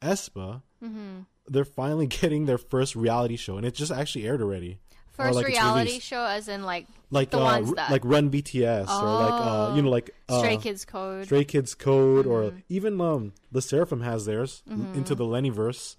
aespa, Mm-hmm. they're finally getting their first reality show, and it just actually aired already. Or, First like, reality show, as in like like the uh, ones that like Run BTS or like uh, you know like uh, Stray Kids Code. Stray Kids Code, or Mm-hmm. even um, LE SSERAFIM has theirs into the Lennyverse.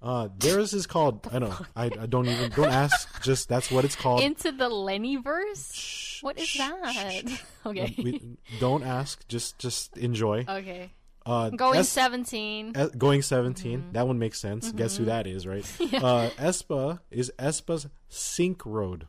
Uh, theirs is called I don't know. I, I don't even don't ask. Just that's what it's called. Into the Lenny verse. Shh, What is shh, that? shh. okay. We, don't ask. Just just enjoy. okay. Uh, Going Es- 17. Es- going 17 Mm-hmm. that one makes sense. Guess who that is right? Uh aespa is aespa's Synk Road.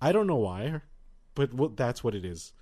I don't know why but well, that's what it is.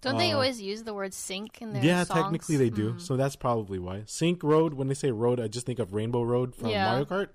Don't they uh, always use the word sync in their yeah songs? Mm. technically they do. So that's probably why. Synk Road when they say road i just think of rainbow road from Yeah. mario kart.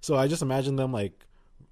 So i just imagine them like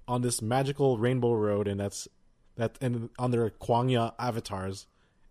on this magical rainbow road and that's that and on their kwangya avatars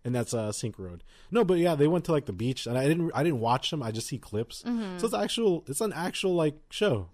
and that's uh Synk Road no but yeah they went to like the beach and i didn't i didn't watch them i just see clips Mm-hmm. so it's actual it's an actual like show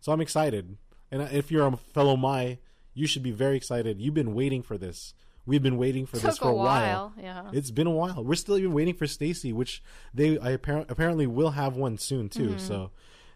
so i'm excited and if you're a fellow mai you should be very excited you've been waiting for this we've been waiting for this for a a while. Yeah. it's been a while. We're still even waiting for STAYC, which they I appar- apparently will have one soon too. Mm-hmm. So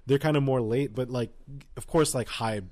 they're kind of more late, but like of course like Hybe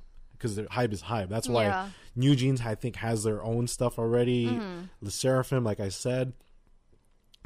because Hype is hype. That's why Yeah. New Jeans I think has their own stuff already. Mm-hmm. LE SSERAFIM, like I said.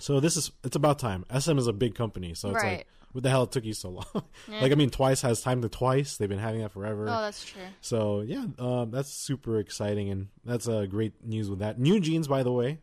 So this is it's about time. SM is a big company, so it's Right. like what the hell it took you so long? like I mean, Twice has time to Twice. They've been having that forever. oh, that's true. So yeah, um, that's super exciting, and that's uh, great news with that. New Jeans, by the way,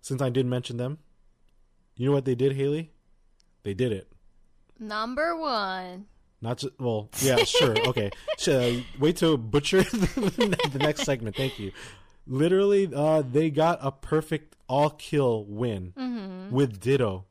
since I did mention them, you know what they did, Haley? They did it. Number one. Not just well, yeah, sure, okay. Uh, wait to butcher the next segment. Thank you. Literally, uh, they got a perfect all kill win with Ditto.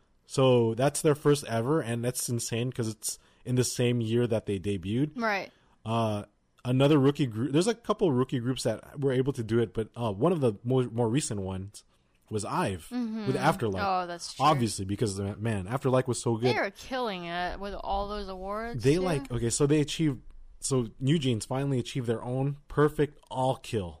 So that's their first ever, and that's insane because it's in the same year that they debuted. Right. uh another rookie group there's a couple rookie groups that were able to do it but uh one of the more, more recent ones was IVE with After Like Oh, that's true. obviously because man After Like was so good They are killing it with all those awards. they like okay so they achieved so new jeans finally achieved their own perfect all kill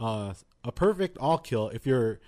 uh a perfect all kill if you're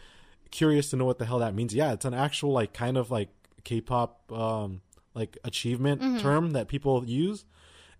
curious to know what the hell that means yeah it's an actual like kind of like k-pop um like achievement Mm-hmm. term that people use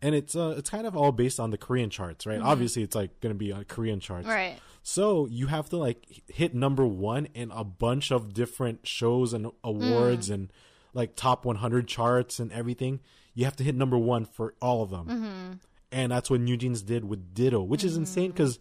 and it's uh it's kind of all based on the korean charts right obviously it's like gonna be on korean charts Mm-hmm. Right. So you have to like hit number one in a bunch of different shows and awards mm. and like top 100 charts and everything. You have to hit number one for all of them, mm-hmm. and that's what New Jeans did with Ditto, which is mm-hmm. insane because,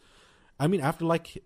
I mean, after like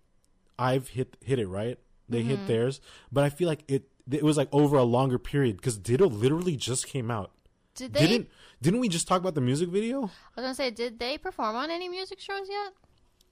IVE hit hit it right, they hit mm-hmm. theirs, but I feel like it it was like over a longer period because Ditto literally just came out. Did they? Didn't didn't we just talk about the music video? I was gonna say, did they perform on any music shows yet?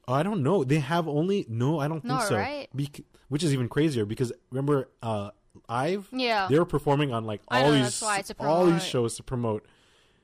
I don't know. They have only no. I don't think No, so. right? Bec- which is even crazier because remember, uh, IVE Yeah. they were performing on like all know, these all these shows to promote.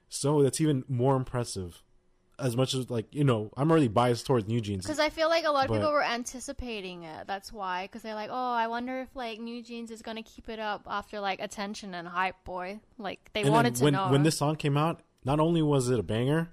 So that's even more impressive. As much as like you know, I'm already biased towards New Jeans. Because I feel like a lot of But- people were anticipating it. That's why. Because they're like, oh, I wonder if like New Jeans is gonna keep it up after like Attention and Hype Boy. Like they and wanted to when know. when this song came out, not only was it a banger,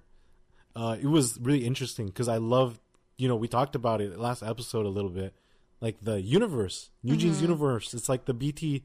uh, it was really interesting because I love you know we talked about it last episode a little bit, like the universe, New Mm-hmm. Jeans universe. It's like the BT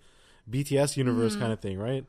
BTS universe Mm-hmm. kind of thing, right?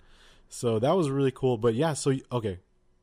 So that was really cool. But yeah, so okay,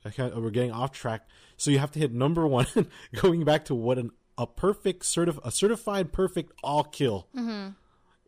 we're getting off track. So you have to hit number one, going back to what an a perfect certif- a certified perfect all kill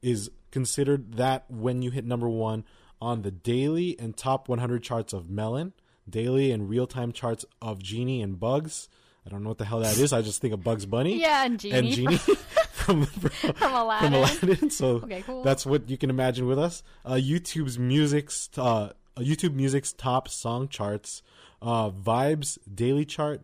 is considered that when you hit number one on the daily and top 100 charts of Melon, daily and real time charts of Genie and Bugs. I don't know what the hell that is. I just think of Bugs Bunny. Yeah, and Genie. And Genie from from, From Aladdin. from Aladdin. So Okay, cool. that's what you can imagine with us. Uh, YouTube's music's uh, YouTube Music's top song charts, uh, Vibes daily chart,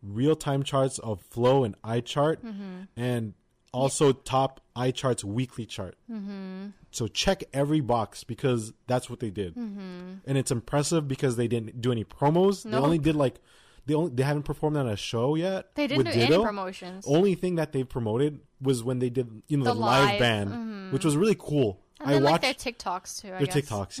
real time charts of FLO and iChart, Mm-hmm. and also top iChart's weekly chart. Mm-hmm. So check every box because that's what they did, Mm-hmm. and it's impressive because they didn't do any promos. They only did like they only they haven't performed on a show yet. They didn't with do any Ditto. promotions. Only thing that they've promoted was when they did you know the, The live, live, band, which was really cool. and I then like watched their TikToks too. I their guess. Mm-hmm. TikToks,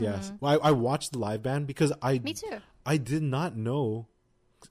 yes. Well, I, I watched the live band because I Me too. I did not know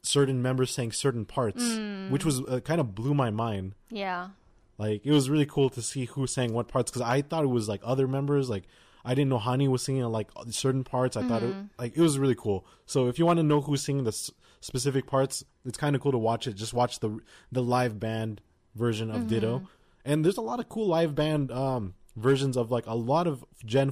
certain members sang certain parts, Mm. which was uh, kind of blew my mind. Yeah. Like it was really cool to see who sang what parts because I thought it was like other members. Like I didn't know Hanni was singing like certain parts. I thought it Mm-hmm. like it was really cool. So if you want to know who's singing the specific parts, it's kind of cool to watch it. Just watch the the live band version of Ditto, Mm-hmm. and there's a lot of cool live band um versions of like a lot of Gen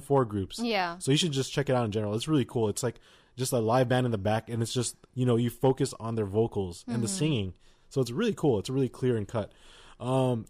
Four groups. Yeah. So you should just check it out in general. It's really cool. It's like just a live band in the back, and it's just you know you focus on their vocals and the singing. So it's really cool. It's really clear and cut. Um,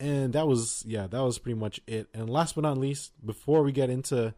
and that was yeah, that was pretty much it. And last but not least, before we get into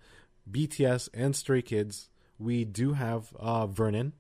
BTS and Stray Kids, we do have uh Vernon,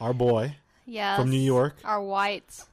our boy Yeah. from New York, Our white,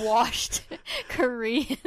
washed Korean.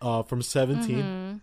uh from 17 Mm-hmm.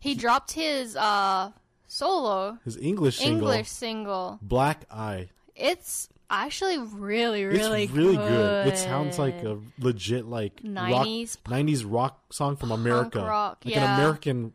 He dropped his uh solo his English single, English single. Black Eye. It's actually really, really, it's really good. good. It sounds like a legit like 90s rock, 90s rock song from America. rock, like yeah. an American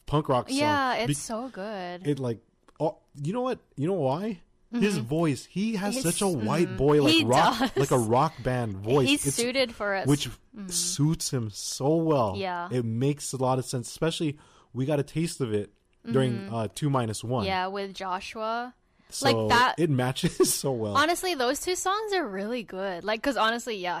punk rock song. yeah. It's Be- so good. it like oh, you know what? You know why? His voice. He has His- such a white boy like Mm-hmm. Rock does. like a rock band voice. He's It's- suited for it. which suits him so well. Yeah. It makes a lot of sense, especially we got a taste of it during uh 2 minus 1. Mm-hmm. yeah, with Joshua. So like that- it matches so well. Honestly, those two songs are really good. Like, cause honestly, yeah,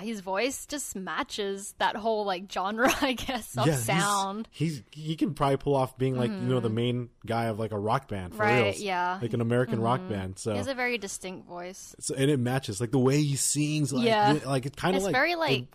his voice just matches that whole like genre, I guess, of yeah, sound. Mm-hmm. He's, he can probably pull off being like you know the main guy of like a rock band for Right, reals. yeah. Mm-hmm. like an American rock band. So, He has a very distinct voice. so and it matches like the way he sings. Like, Yeah. like it kind of It's like very like,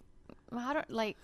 I don't like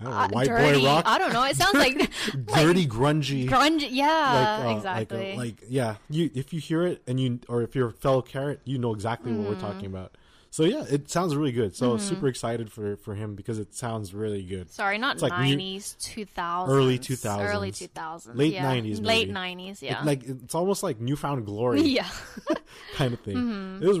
know, uh, white dirty. boy rock, I don't know. It sounds like dirty, grungy. grunge. Yeah, like, uh, exactly. Like, like yeah, you if you hear it and you or if you're a fellow Carat, you know exactly what Mm-hmm. we're talking about. So yeah, it sounds really good. So super excited for for him because it sounds really good. Sorry, not like nineties, two thousands, Early 2000s. early two thousands, Late yeah. 90s late nineties. It- Yeah, like it's almost like newfound glory. yeah. kind of thing. Mm-hmm. It was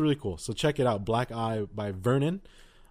really cool. So check it out, Black Eye by Vernon.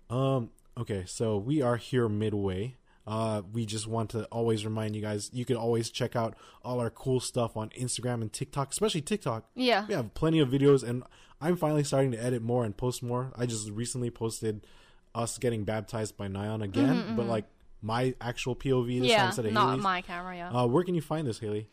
Um, okay, so we are here midway. Uh, we just want to always remind you guys you can always check out all our cool stuff on Instagram and TikTok, especially TikTok. Yeah. we have plenty of videos, and I'm finally starting to edit more and post more. I just recently posted us getting baptized by Nyan again, but like my actual POV this time Mm-hmm, yeah, instead of not Haley's. my camera. Yeah. Uh, where can you find this, Haley?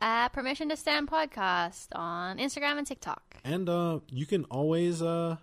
At Permission to Stan podcast on Instagram and TikTok. And uh, you can always, uh,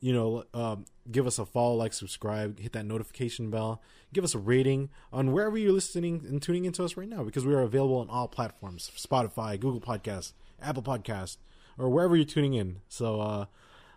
you know, um, give us a follow, like, subscribe, hit that notification bell, give us a rating on wherever you're listening and tuning into us right now because we are available on all platforms Spotify, Google Podcasts, Apple Podcasts, or wherever you're tuning in. So, uh,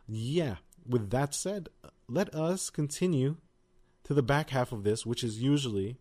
yeah, with that said, let us continue to the back half of this, which is usually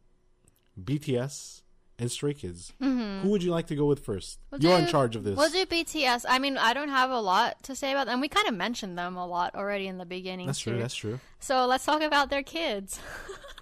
BTS and Stray Kids. Who would you like to go with 1st We'll you're in charge of this. We'll do BTS. I mean, I don't have a lot to say about them. We kind of mentioned them a lot already in the beginning. that's true. That's true. So let's talk about their kids.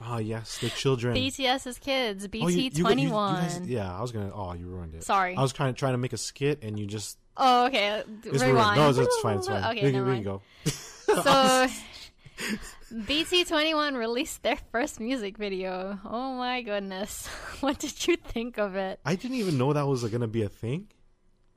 Ah, yes, the children. BTS's kids. Oh, BT twenty one. yeah, I was gonna. Oh, you ruined it. Sorry. I was trying trying to make a skit, and you just Oh, okay. it's Rewind. ruined. No, it's fine. It's fine. Okay, we, never we mind. can go. So, BT21 released their first music video. Oh my goodness. What did you think of it? I didn't even know that was gonna be a thing.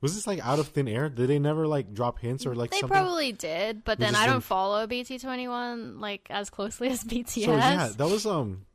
Was this like out of thin air? Did they never like drop hints or like They something? probably did, but We then I don't didn't- follow BT21 like as closely as BTS. So yeah, that was um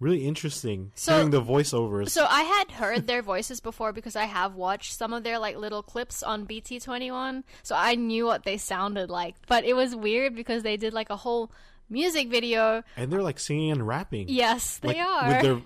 really interesting So- hearing the voiceovers. So I had heard their voices before because I have watched some of their like little clips on BT21, so I knew what they sounded like. But it was weird because they did like a whole music video. and they're like singing and rapping. Yes, they like, are. With their,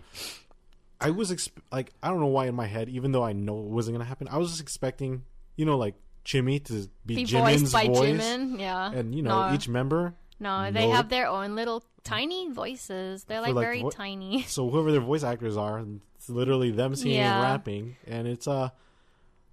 I was exp- like, I don't know why in my head, even though I know it wasn't gonna happen, I was just expecting, you know, like Chimmy to be, Be Jimin's voiced by voice, Jimin, yeah. and you know No. each member. No, they have their own little tiny voices. They're like, like, very vo- tiny. So whoever their voice actors are, it's literally them singing Yeah. and rapping, and it's uh,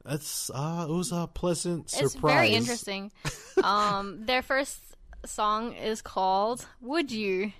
it's uh, it was a pleasant surprise. It's very interesting. um, their first song is called "Would You."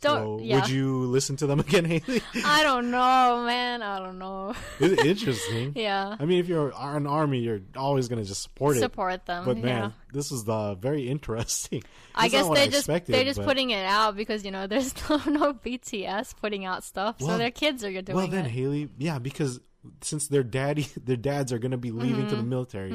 Don't. So yeah. Would you listen to them again, Haley? I don't know, man. I don't know. it's interesting. yeah. I mean, if you're an army, you're always gonna just support it. Support them. But man, yeah. this is the very interesting. I guess they're just they're just but- putting it out because you know there's no, no BTS putting out stuff, so their kids are doing it. Well, then it. Haley, yeah, because since their daddy, their dads are gonna be leaving Mm-hmm. to the military,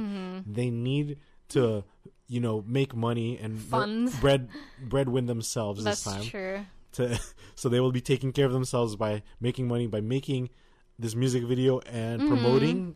they need to, you know, make money and Funds. bread breadwin themselves That's this time. true. To so they will be taking care of themselves by making money by making this music video and Mm-hmm. promoting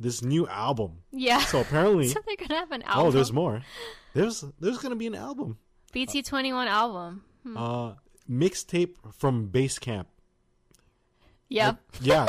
this new album. Yeah. So apparently, So they're gonna have an album. oh, there's more. There's there's gonna be an album. BT Twenty One album. Uh, mixtape from Base Camp. Yep. Yeah,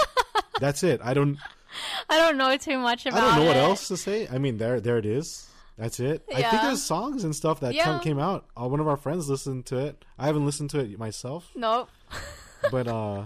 that's it. I don't. I don't know too much about. I don't know what else to say. I mean, there, there it is. That's it. I think Yeah. there's songs and stuff that Yeah. came out. Uh, one of our friends listened to it. I haven't listened to it myself, Nope. but uh,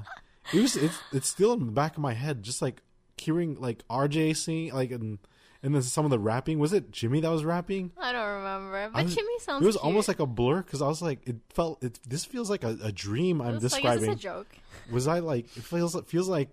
it was it's it's still in the back of my head, just like hearing like RJ sing, like and and then some of the rapping. Was it Chimmy that was rapping? I don't remember, but was- Chimmy sounds. It was cute. almost like a blur because I was like, it felt it. This feels like a, a dream I'm like, describing. is this a joke? was I like? It feels it feels like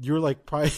you're like probably.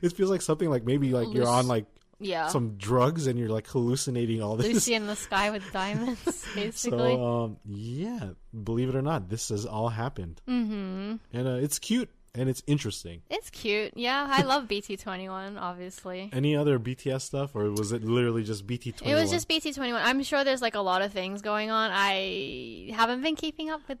it feels like something like maybe like you're on like Yeah. some drugs and you're like hallucinating all this. Lucy in the sky with diamonds, basically. So um, yeah, believe it or not, this has all happened, mm-hmm. and uh, it's cute and it's interesting. it's cute. Yeah, I love BT Twenty One. Obviously. Any other BTS stuff, or was it literally just BT Twenty One? It was just BT Twenty One. I'm sure there's like a lot of things going on. I haven't been keeping up with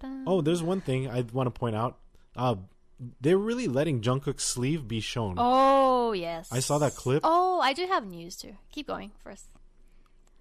them. Oh, there's one thing I want to point out. Uh, they're really letting Jungkook's sleeve be shown. Oh yes. I saw that clip. Oh, I do have news too. Keep going first.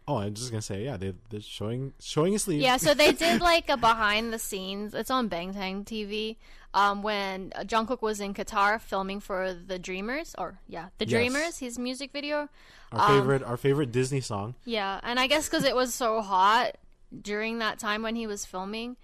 Oh, I'm just gonna say, yeah, they, they're showing showing his sleeve. Yeah, so they did like a behind the scenes. It's on Bangtan TV. Um, when Jungkook was in Qatar filming for the Dreamers, or yeah, the Yes. Dreamers, his music video. our favorite, our favorite Disney song. Yeah, and I guess because it was so hot during that time when he was filming,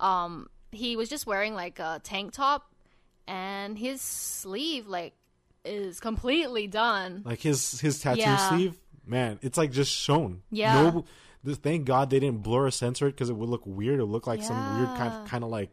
um, he was just wearing like a tank top, and his sleeve like is completely done. like his his tattoo Yeah. sleeve man it's like just shown Yeah. no th- thank god they didn't blur or censor it because it would look weird it would look like some weird kind of kind of like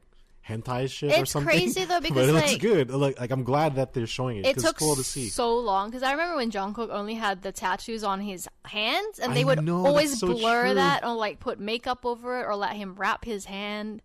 hentai shit or something. It's crazy, though, but because, it looks like- good like, like i'm glad that they're showing it It took cool to see so long because I remember when Jungkook only had the tattoos on his hands, and they I would know, always so blur true. that or like put makeup over it or let him wrap his hand.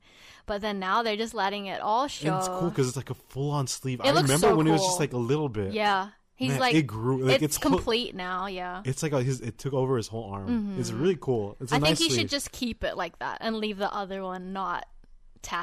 But then now they're just letting it all show. and it's cool because it's like a full-on sleeve i It looks remember so when it was just like a little bit yeah, he's Man, like it grew like it's, it's, ho- complete now. Yeah, it's like a, his it took over his whole arm it's really cool it's Mm-hmm. I nice think he sleeve. should just keep it like that and leave the other one not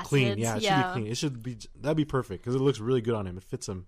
clean yeah it should be clean it should be that'd be perfect because it looks really good on him it fits him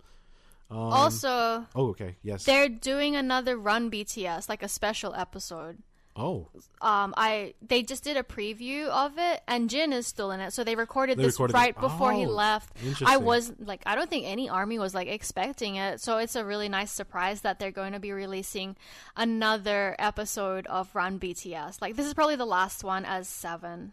um, Also, oh okay yes they're doing another Run BTS, like a special episode. oh um I they just did a preview of it and Jin is still in it. So they recorded They this recorded right it. before he Oh, left. I was like I don't think any army was like expecting it. So it's a really nice surprise that they're going to be releasing another episode of Run BTS. Like this is probably the last one as 7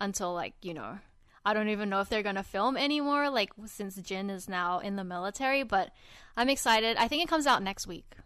until like, you know, I don't even know if they're going to film anymore like since Jin is now in the military, but I'm excited. I think it comes out next week.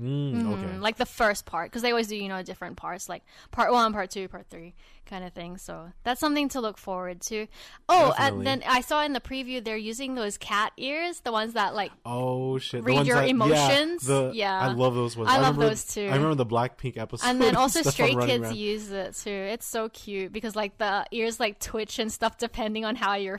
Mm, okay Mm, like the first part because they always do you know different parts like part one part two part three kind of thing so that's something to look forward to oh Definitely. and then i saw in the preview they're using those cat ears the ones that like Oh shit! Read your that- emotions? Yeah, the, Yeah. I love those ones. I love remember, those too. I remember the Blackpink episode. and then also stray kids around. use it too it's so cute because like the ears like twitch and stuff depending on how you're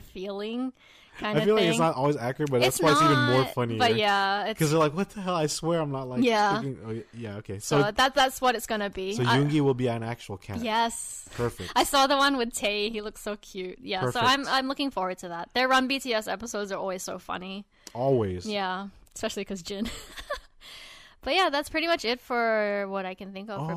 feeling kind I feel thing like it's not always accurate, but that's It's why it's even more funny. but yeah because they're like, "What the hell?" I swear, I'm not like. Yeah. oh, yeah. Okay. so So, that that's what it's gonna be so I- Yoongi will be an actual cat. yes Perfect. I saw the one with Tay. He looks so cute. Yeah, Perfect. so I'm I'm looking forward to that. Their Run BTS episodes are always so funny. Always. Yeah, especially because Jin. but yeah, that's pretty much it for what I can think of for Oh,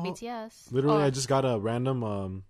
BTS. Literally, Oh, I just got a random, um,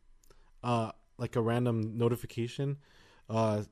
uh, like a random notification. Uh,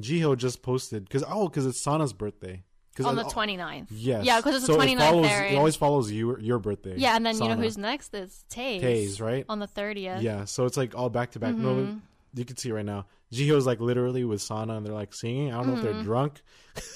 Jihyo just posted because oh, because it's Sana's birthday. 'Cause on I- the 29th. Yes. Yeah, because it's so the 29th it, follows, there. it always follows you, your birthday. yeah, and then you know who's next is Taze. Taze, right? On the 30th. Yeah, so it's like all back to back. No, Mm-hmm. you can see right now. Jihyo's like literally with Sana, and they're like singing. I don't know if Mm-hmm. they're drunk,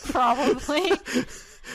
Probably. but,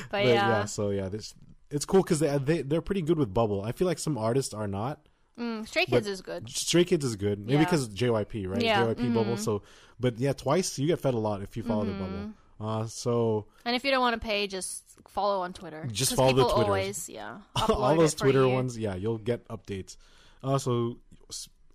but yeah. yeah. So yeah, this it's cool because they, they they're pretty good with bubble. I feel like some artists are not. Mm, Stray Kids is good. Stray Kids is good, maybe Yeah. because JYP, right? Yeah, JYP bubble. So, but yeah, twice you get fed a lot if you follow the bubble. Mm-hmm. Uh, so And if you don't want to pay, just follow on Twitter. Just follow the people Twitters. always, yeah. all those Twitter ones, yeah, you'll get updates. Uh, so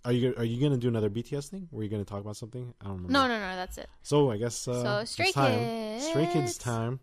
are you are you gonna do another BTS thing? Were you gonna talk about something? I don't remember. No, no, no, that's it. So I guess uh, So, Stray time. Stray Kids Kids. time.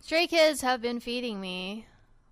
Stray Kids have been feeding me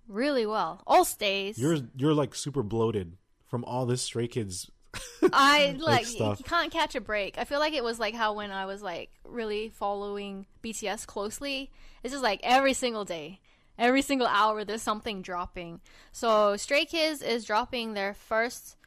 really well. All stays. You're you're like super bloated from all this Stray Kids. I like stuff. you can't catch a break. I feel like it was like how when I was like really following BTS closely, it's just like every single day, every single hour there's something dropping. So Stray Kids is dropping their first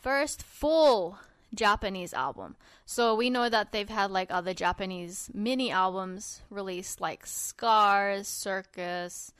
first full Japanese album. So we know that they've had like other Japanese mini albums released like Scars, Circus,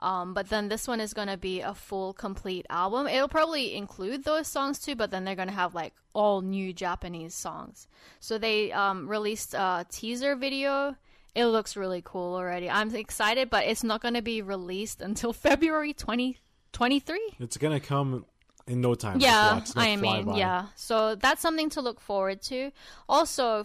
um, but then this one is going to be a full, complete album. It'll probably include those songs too, but then they're going to have like all new Japanese songs. So they um, released a teaser video. It looks really cool already. I'm excited, but it's not going to be released until February 2023. It's gonna come in no time. Yeah, Just watch. It's gonna I mean, by. yeah. So that's something to look forward to. Also,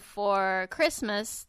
for Christmas,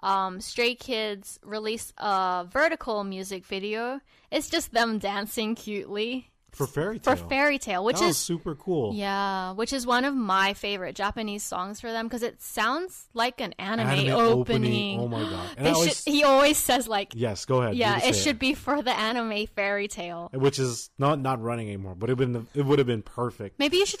um, Stray Kids released a vertical music video. It's just them dancing cutely for Fairy for Tale. Fairy Tale, which that was is super cool. yeah, which is one of my favorite Japanese songs for them because it sounds like an anime, Anime opening. Oh my god! And They always, should, he always says like, yes, go ahead. yeah, it should be for the anime Fairy Tale. which is not not running anymore, but it would been it would have been perfect. Maybe you should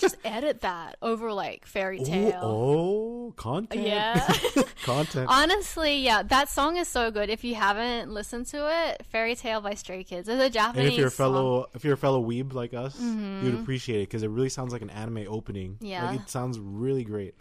just edit that over like Fairy Tale. Oh, oh, content. Yeah. content. Honestly, yeah, that song is so good. If you haven't listened to it, Fairy Tale by Stray Kids. is a Japanese and if you're a song. fellow if you're a fellow weeb like us, you'd appreciate it because it really sounds like an anime opening. Mm-hmm. Yeah. like, it sounds really great.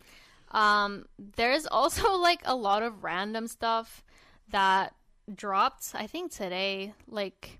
Um, there's also like a lot of random stuff that dropped. I think today, like,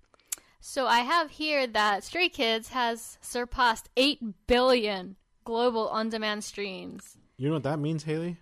so I have here that Stray Kids has surpassed eight billion global on-demand streams. You know what that means, Haley?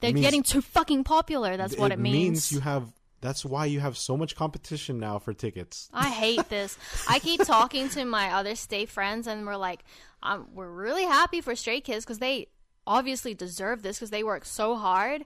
They're means- getting too fucking popular. That's what it, means. you have. That's why you have so much competition now for tickets. I hate this. I keep talking to my other state friends, and we're like, um, we're really happy for Stray Kids because they obviously deserve this because they work so hard.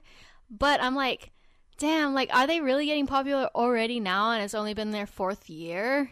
But I'm like, damn, like, are they really getting popular already now? And it's only been their fourth year.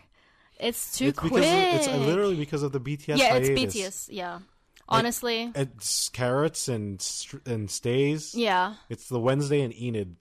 It's too it's quick. of, it's literally because of the BTS. yeah, hiatus. it's BTS. Yeah, honestly, It's Carats and and stays. yeah. It's the Wednesday and Enid.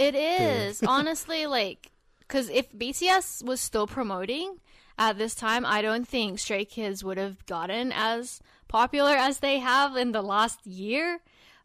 It is honestly like because if BTS was still promoting at this time, I don't think Stray Kids would have gotten as popular as they have in the last year.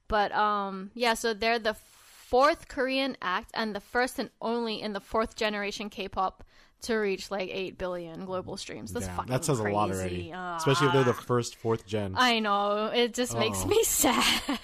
But um, yeah, so they're the fourth Korean act and the first and only in the fourth generation K-pop to reach like eight billion global streams. That's Damn, fucking that says crazy. a lot already. Ah. Especially if they're the first, fourth gen. I know. It just makes Uh-oh. me sad.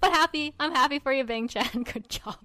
but happy. I'm happy for you, Bang Chan. Good job.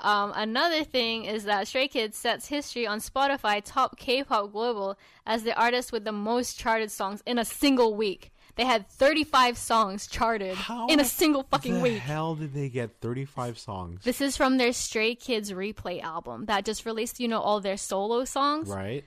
Um, another thing is that Stray Kids sets history on Spotify top K-pop global as the artist with the most charted songs in a single week. They had 35 songs charted How in a single fucking the week. hell did they get 35 songs? This is from their Stray Kids replay album that just released, you know, all their solo songs. right?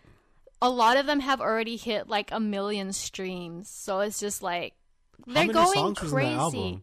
A lot of them have already hit like a million streams. So it's just like they're going songs was in that crazy.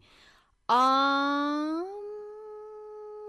Um,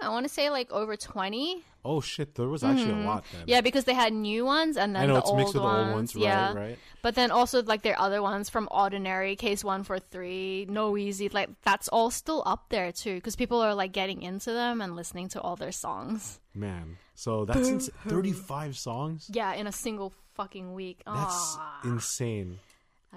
I want to say like over twenty. Oh shit, there was actually a lot then. Mm-hmm. Yeah, because they had new ones and then I know the it's old mixed with the ones. old ones, right, yeah, right. But then also like their other ones from Ordinary, Case One for Three, No Easy, like that's all still up there too, because people are like getting into them and listening to all their songs. Man, so that's ins- 35 songs. Yeah, in a single fucking week. That's Aw. insane.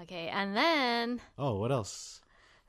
okay, and then Oh, what else?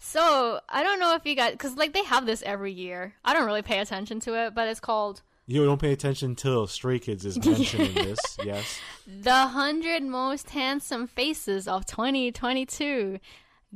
So I don't know if you guys, because like they have this every year. I don't really pay attention to it, but it's called You don't pay attention till Stray Kids is mentioned in this. Yes. The 100 Most Handsome Faces of 2022.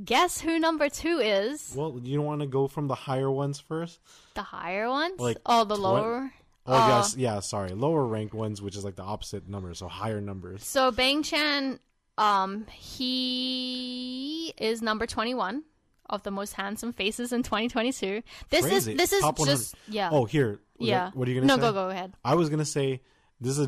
Guess who number two is? Well, you don't want to go from the higher ones first. The higher ones? Like oh, the twen- lower? Oh, yes, yeah. Sorry, lower ranked ones, which is like the opposite number, so higher numbers. So Bang Chan, um, he is number twenty-one of the most handsome faces in 2022. This Crazy. is this is Top 100. just yeah. Oh, here. yeah. What are you gonna say? no, say? go go ahead. I was gonna say this is a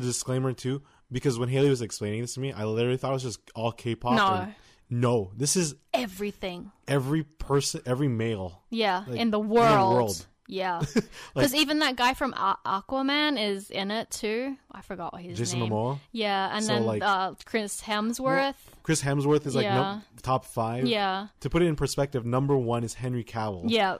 disclaimer too, because when Haley was explaining this to me, I literally thought it was just all K-pop. No. or- no, this is Everything. every person, every male. Yeah, Like, in the in the world. Yeah, because even that guy from A- Aquaman is in it too. I forgot his Jason name. Momoa. Yeah, and So, then like- uh, Chris Hemsworth. Chris Hemsworth is like no, Yeah. top five. Yeah, To put it in perspective, number one is Henry Cavill. yeah.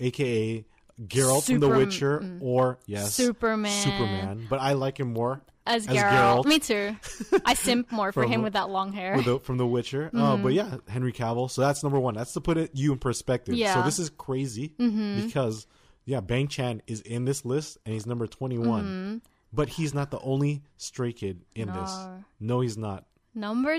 aka Geralt from The Super- Witcher, or yes, Superman. Superman. But I like him more As, As Geralt. Geralt. Me too. I simp more for From- him with that long hair. with the, from The Witcher. Uh, but yeah, Henry Cavill. So that's number one. That's to put it you in perspective. Yeah. So this is crazy because yeah, Bang Chan is in this list and he's number twenty mm-hmm. But he's not the only stray kid in this. No. No, he's not. Number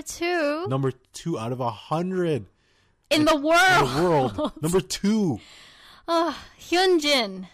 two Number two out of a hundred in the in world. the world. number two. Hyunjin.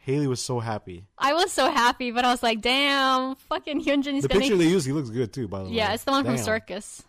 Haley was so happy. I was so happy, but I was like, damn, fucking Hyunjin is The gonna. picture they use, he looks good too. By the way, yeah, it's the one from Damn. Circus.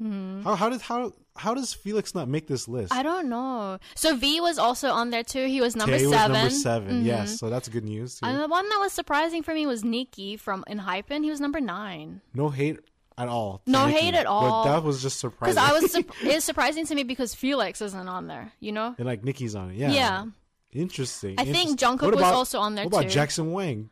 Mm-hmm. How how did how how does Felix not make this list? I don't know. So V was also on there too. He was number Tay was seven. number 7 Mhm. Yes, so that's good news too. And the one that was surprising for me was Nikki from ENHYPEN. He was number nine. no hate at all. No Nicki, hate at all. But that was just surprising. Because I was, sup- it's surprising to me because Felix isn't on there. You know? and like Nikki's on it. Yeah. Yeah. Interesting. I think Interesting. Jungkook What was also on there What about too. Jackson Wang?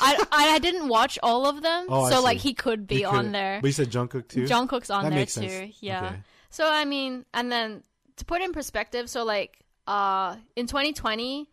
I, I I didn't watch all of them, Oh, so like he could be You on couldn't- there. But you said Jungkook too. Jungkook's on That there too. sense. Yeah. Okay. So I mean, and then to put in perspective, so like uh in 2020,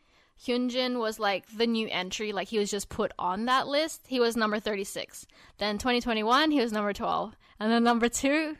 Hyunjin was like the new entry, like he was just put on that list. He was number 36. Then 2021, he was number 12, and then number two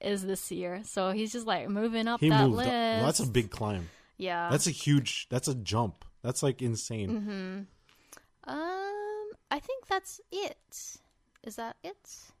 is this year. So he's just like moving up He that moved. list. Up. That's a big climb. yeah. That's a huge. That's a jump. That's like insane. Mm-hmm. um, I think that's it. Is that it?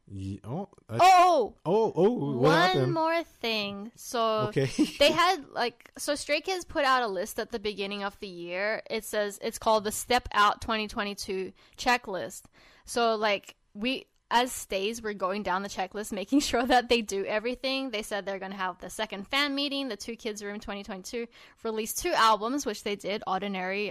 Ye- oh, uh, Oh, oh, oh, one more thing. So Okay. they had like so Stray Kids put out a list at the beginning of the year. It says it's called the Step Out 2022 checklist. So like we as stays we're going down the checklist making sure that they do everything. They said they're going to have the second fan meeting, the Two Kids Room 2022, release two albums which they did, Ordinary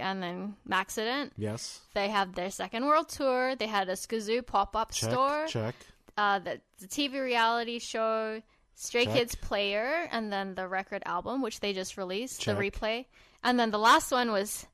and then Maxident. yes. They have their second world tour. They had a SKZOO pop-up store Check. Uh, the, the TV reality show, Stray Check. Kids Player, and then the record album, which they just released, the replay. And then the last one was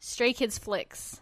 Stray Kids Flicks.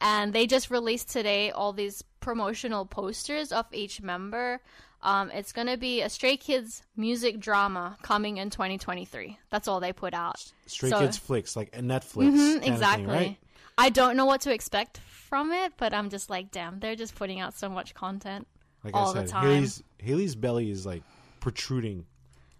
And they just released today all these promotional posters of each member. Um, it's going to be a Stray Kids music drama coming in 2023. That's all they put out. Stray So- Kids flicks like a Netflix. Mhm, kind of thing, exactly. right? I don't know what to expect from it, but I'm just like, damn, they're just putting out so much content Like all I said, the time. Haley's Haley's belly is like protruding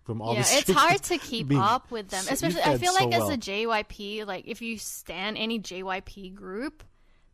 from all yeah, this. it's hard to keep up with them. Especially, I feel so like as well. a JYP, like if you stan any JYP group,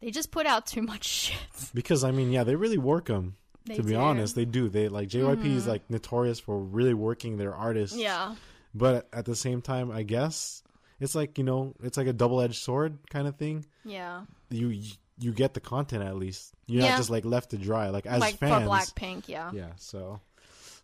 they just put out too much shit. Because I mean, yeah, they really work them. They to be do. Mm-hmm. honest, they do. They like JYP is like notorious for really working their artists. Yeah, But at the same time, I guess it's like you know, it's like a double edged sword kind of thing. yeah. You you get the content at least. You're Yeah. not just like left to dry. Like as like fans, for Blackpink, yeah. yeah. So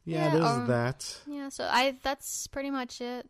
yeah, Yeah, there's um, that. Yeah, so I that's pretty much it.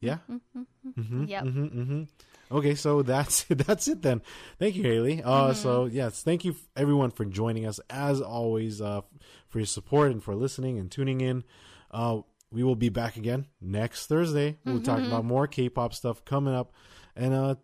Yeah. Mm-hmm, Yep. hmm hmm Okay, so that's that's it then. Thank you, Haley. Uh, So yes, thank you everyone for joining us as always. Uh, for your support and for listening and tuning in. Uh, we will be back again next Thursday. We'll talk about more K-pop stuff coming up, and uh,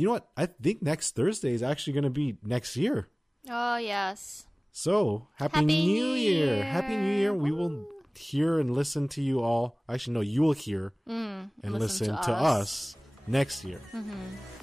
you know what? I think next Thursday is actually going to be next year. Oh yes. So happy, Happy New New Year! Happy New Year! Year. We will hear and listen to you all. Actually, no, you will hear and listen listen, to to, us. us. next year.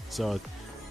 So,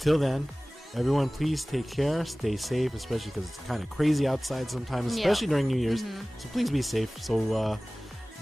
till then, everyone, please take care, stay safe, especially because it's kind of crazy outside sometimes, Yeah. especially during New Year's. So please be safe. So uh,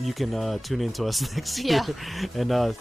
you can uh, tune in to us next year. Yeah. and uh,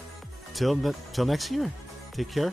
till ne- till next year, take care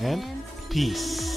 and, peace.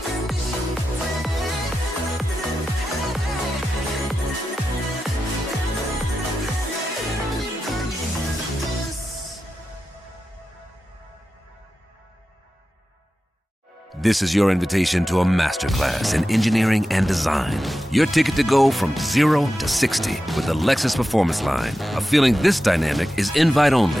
This is your invitation to a masterclass in engineering and design. Your ticket to go from zero to 60 with the Lexus Performance Line. A feeling this dynamic is invite only.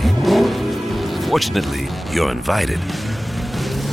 Fortunately, you're invited.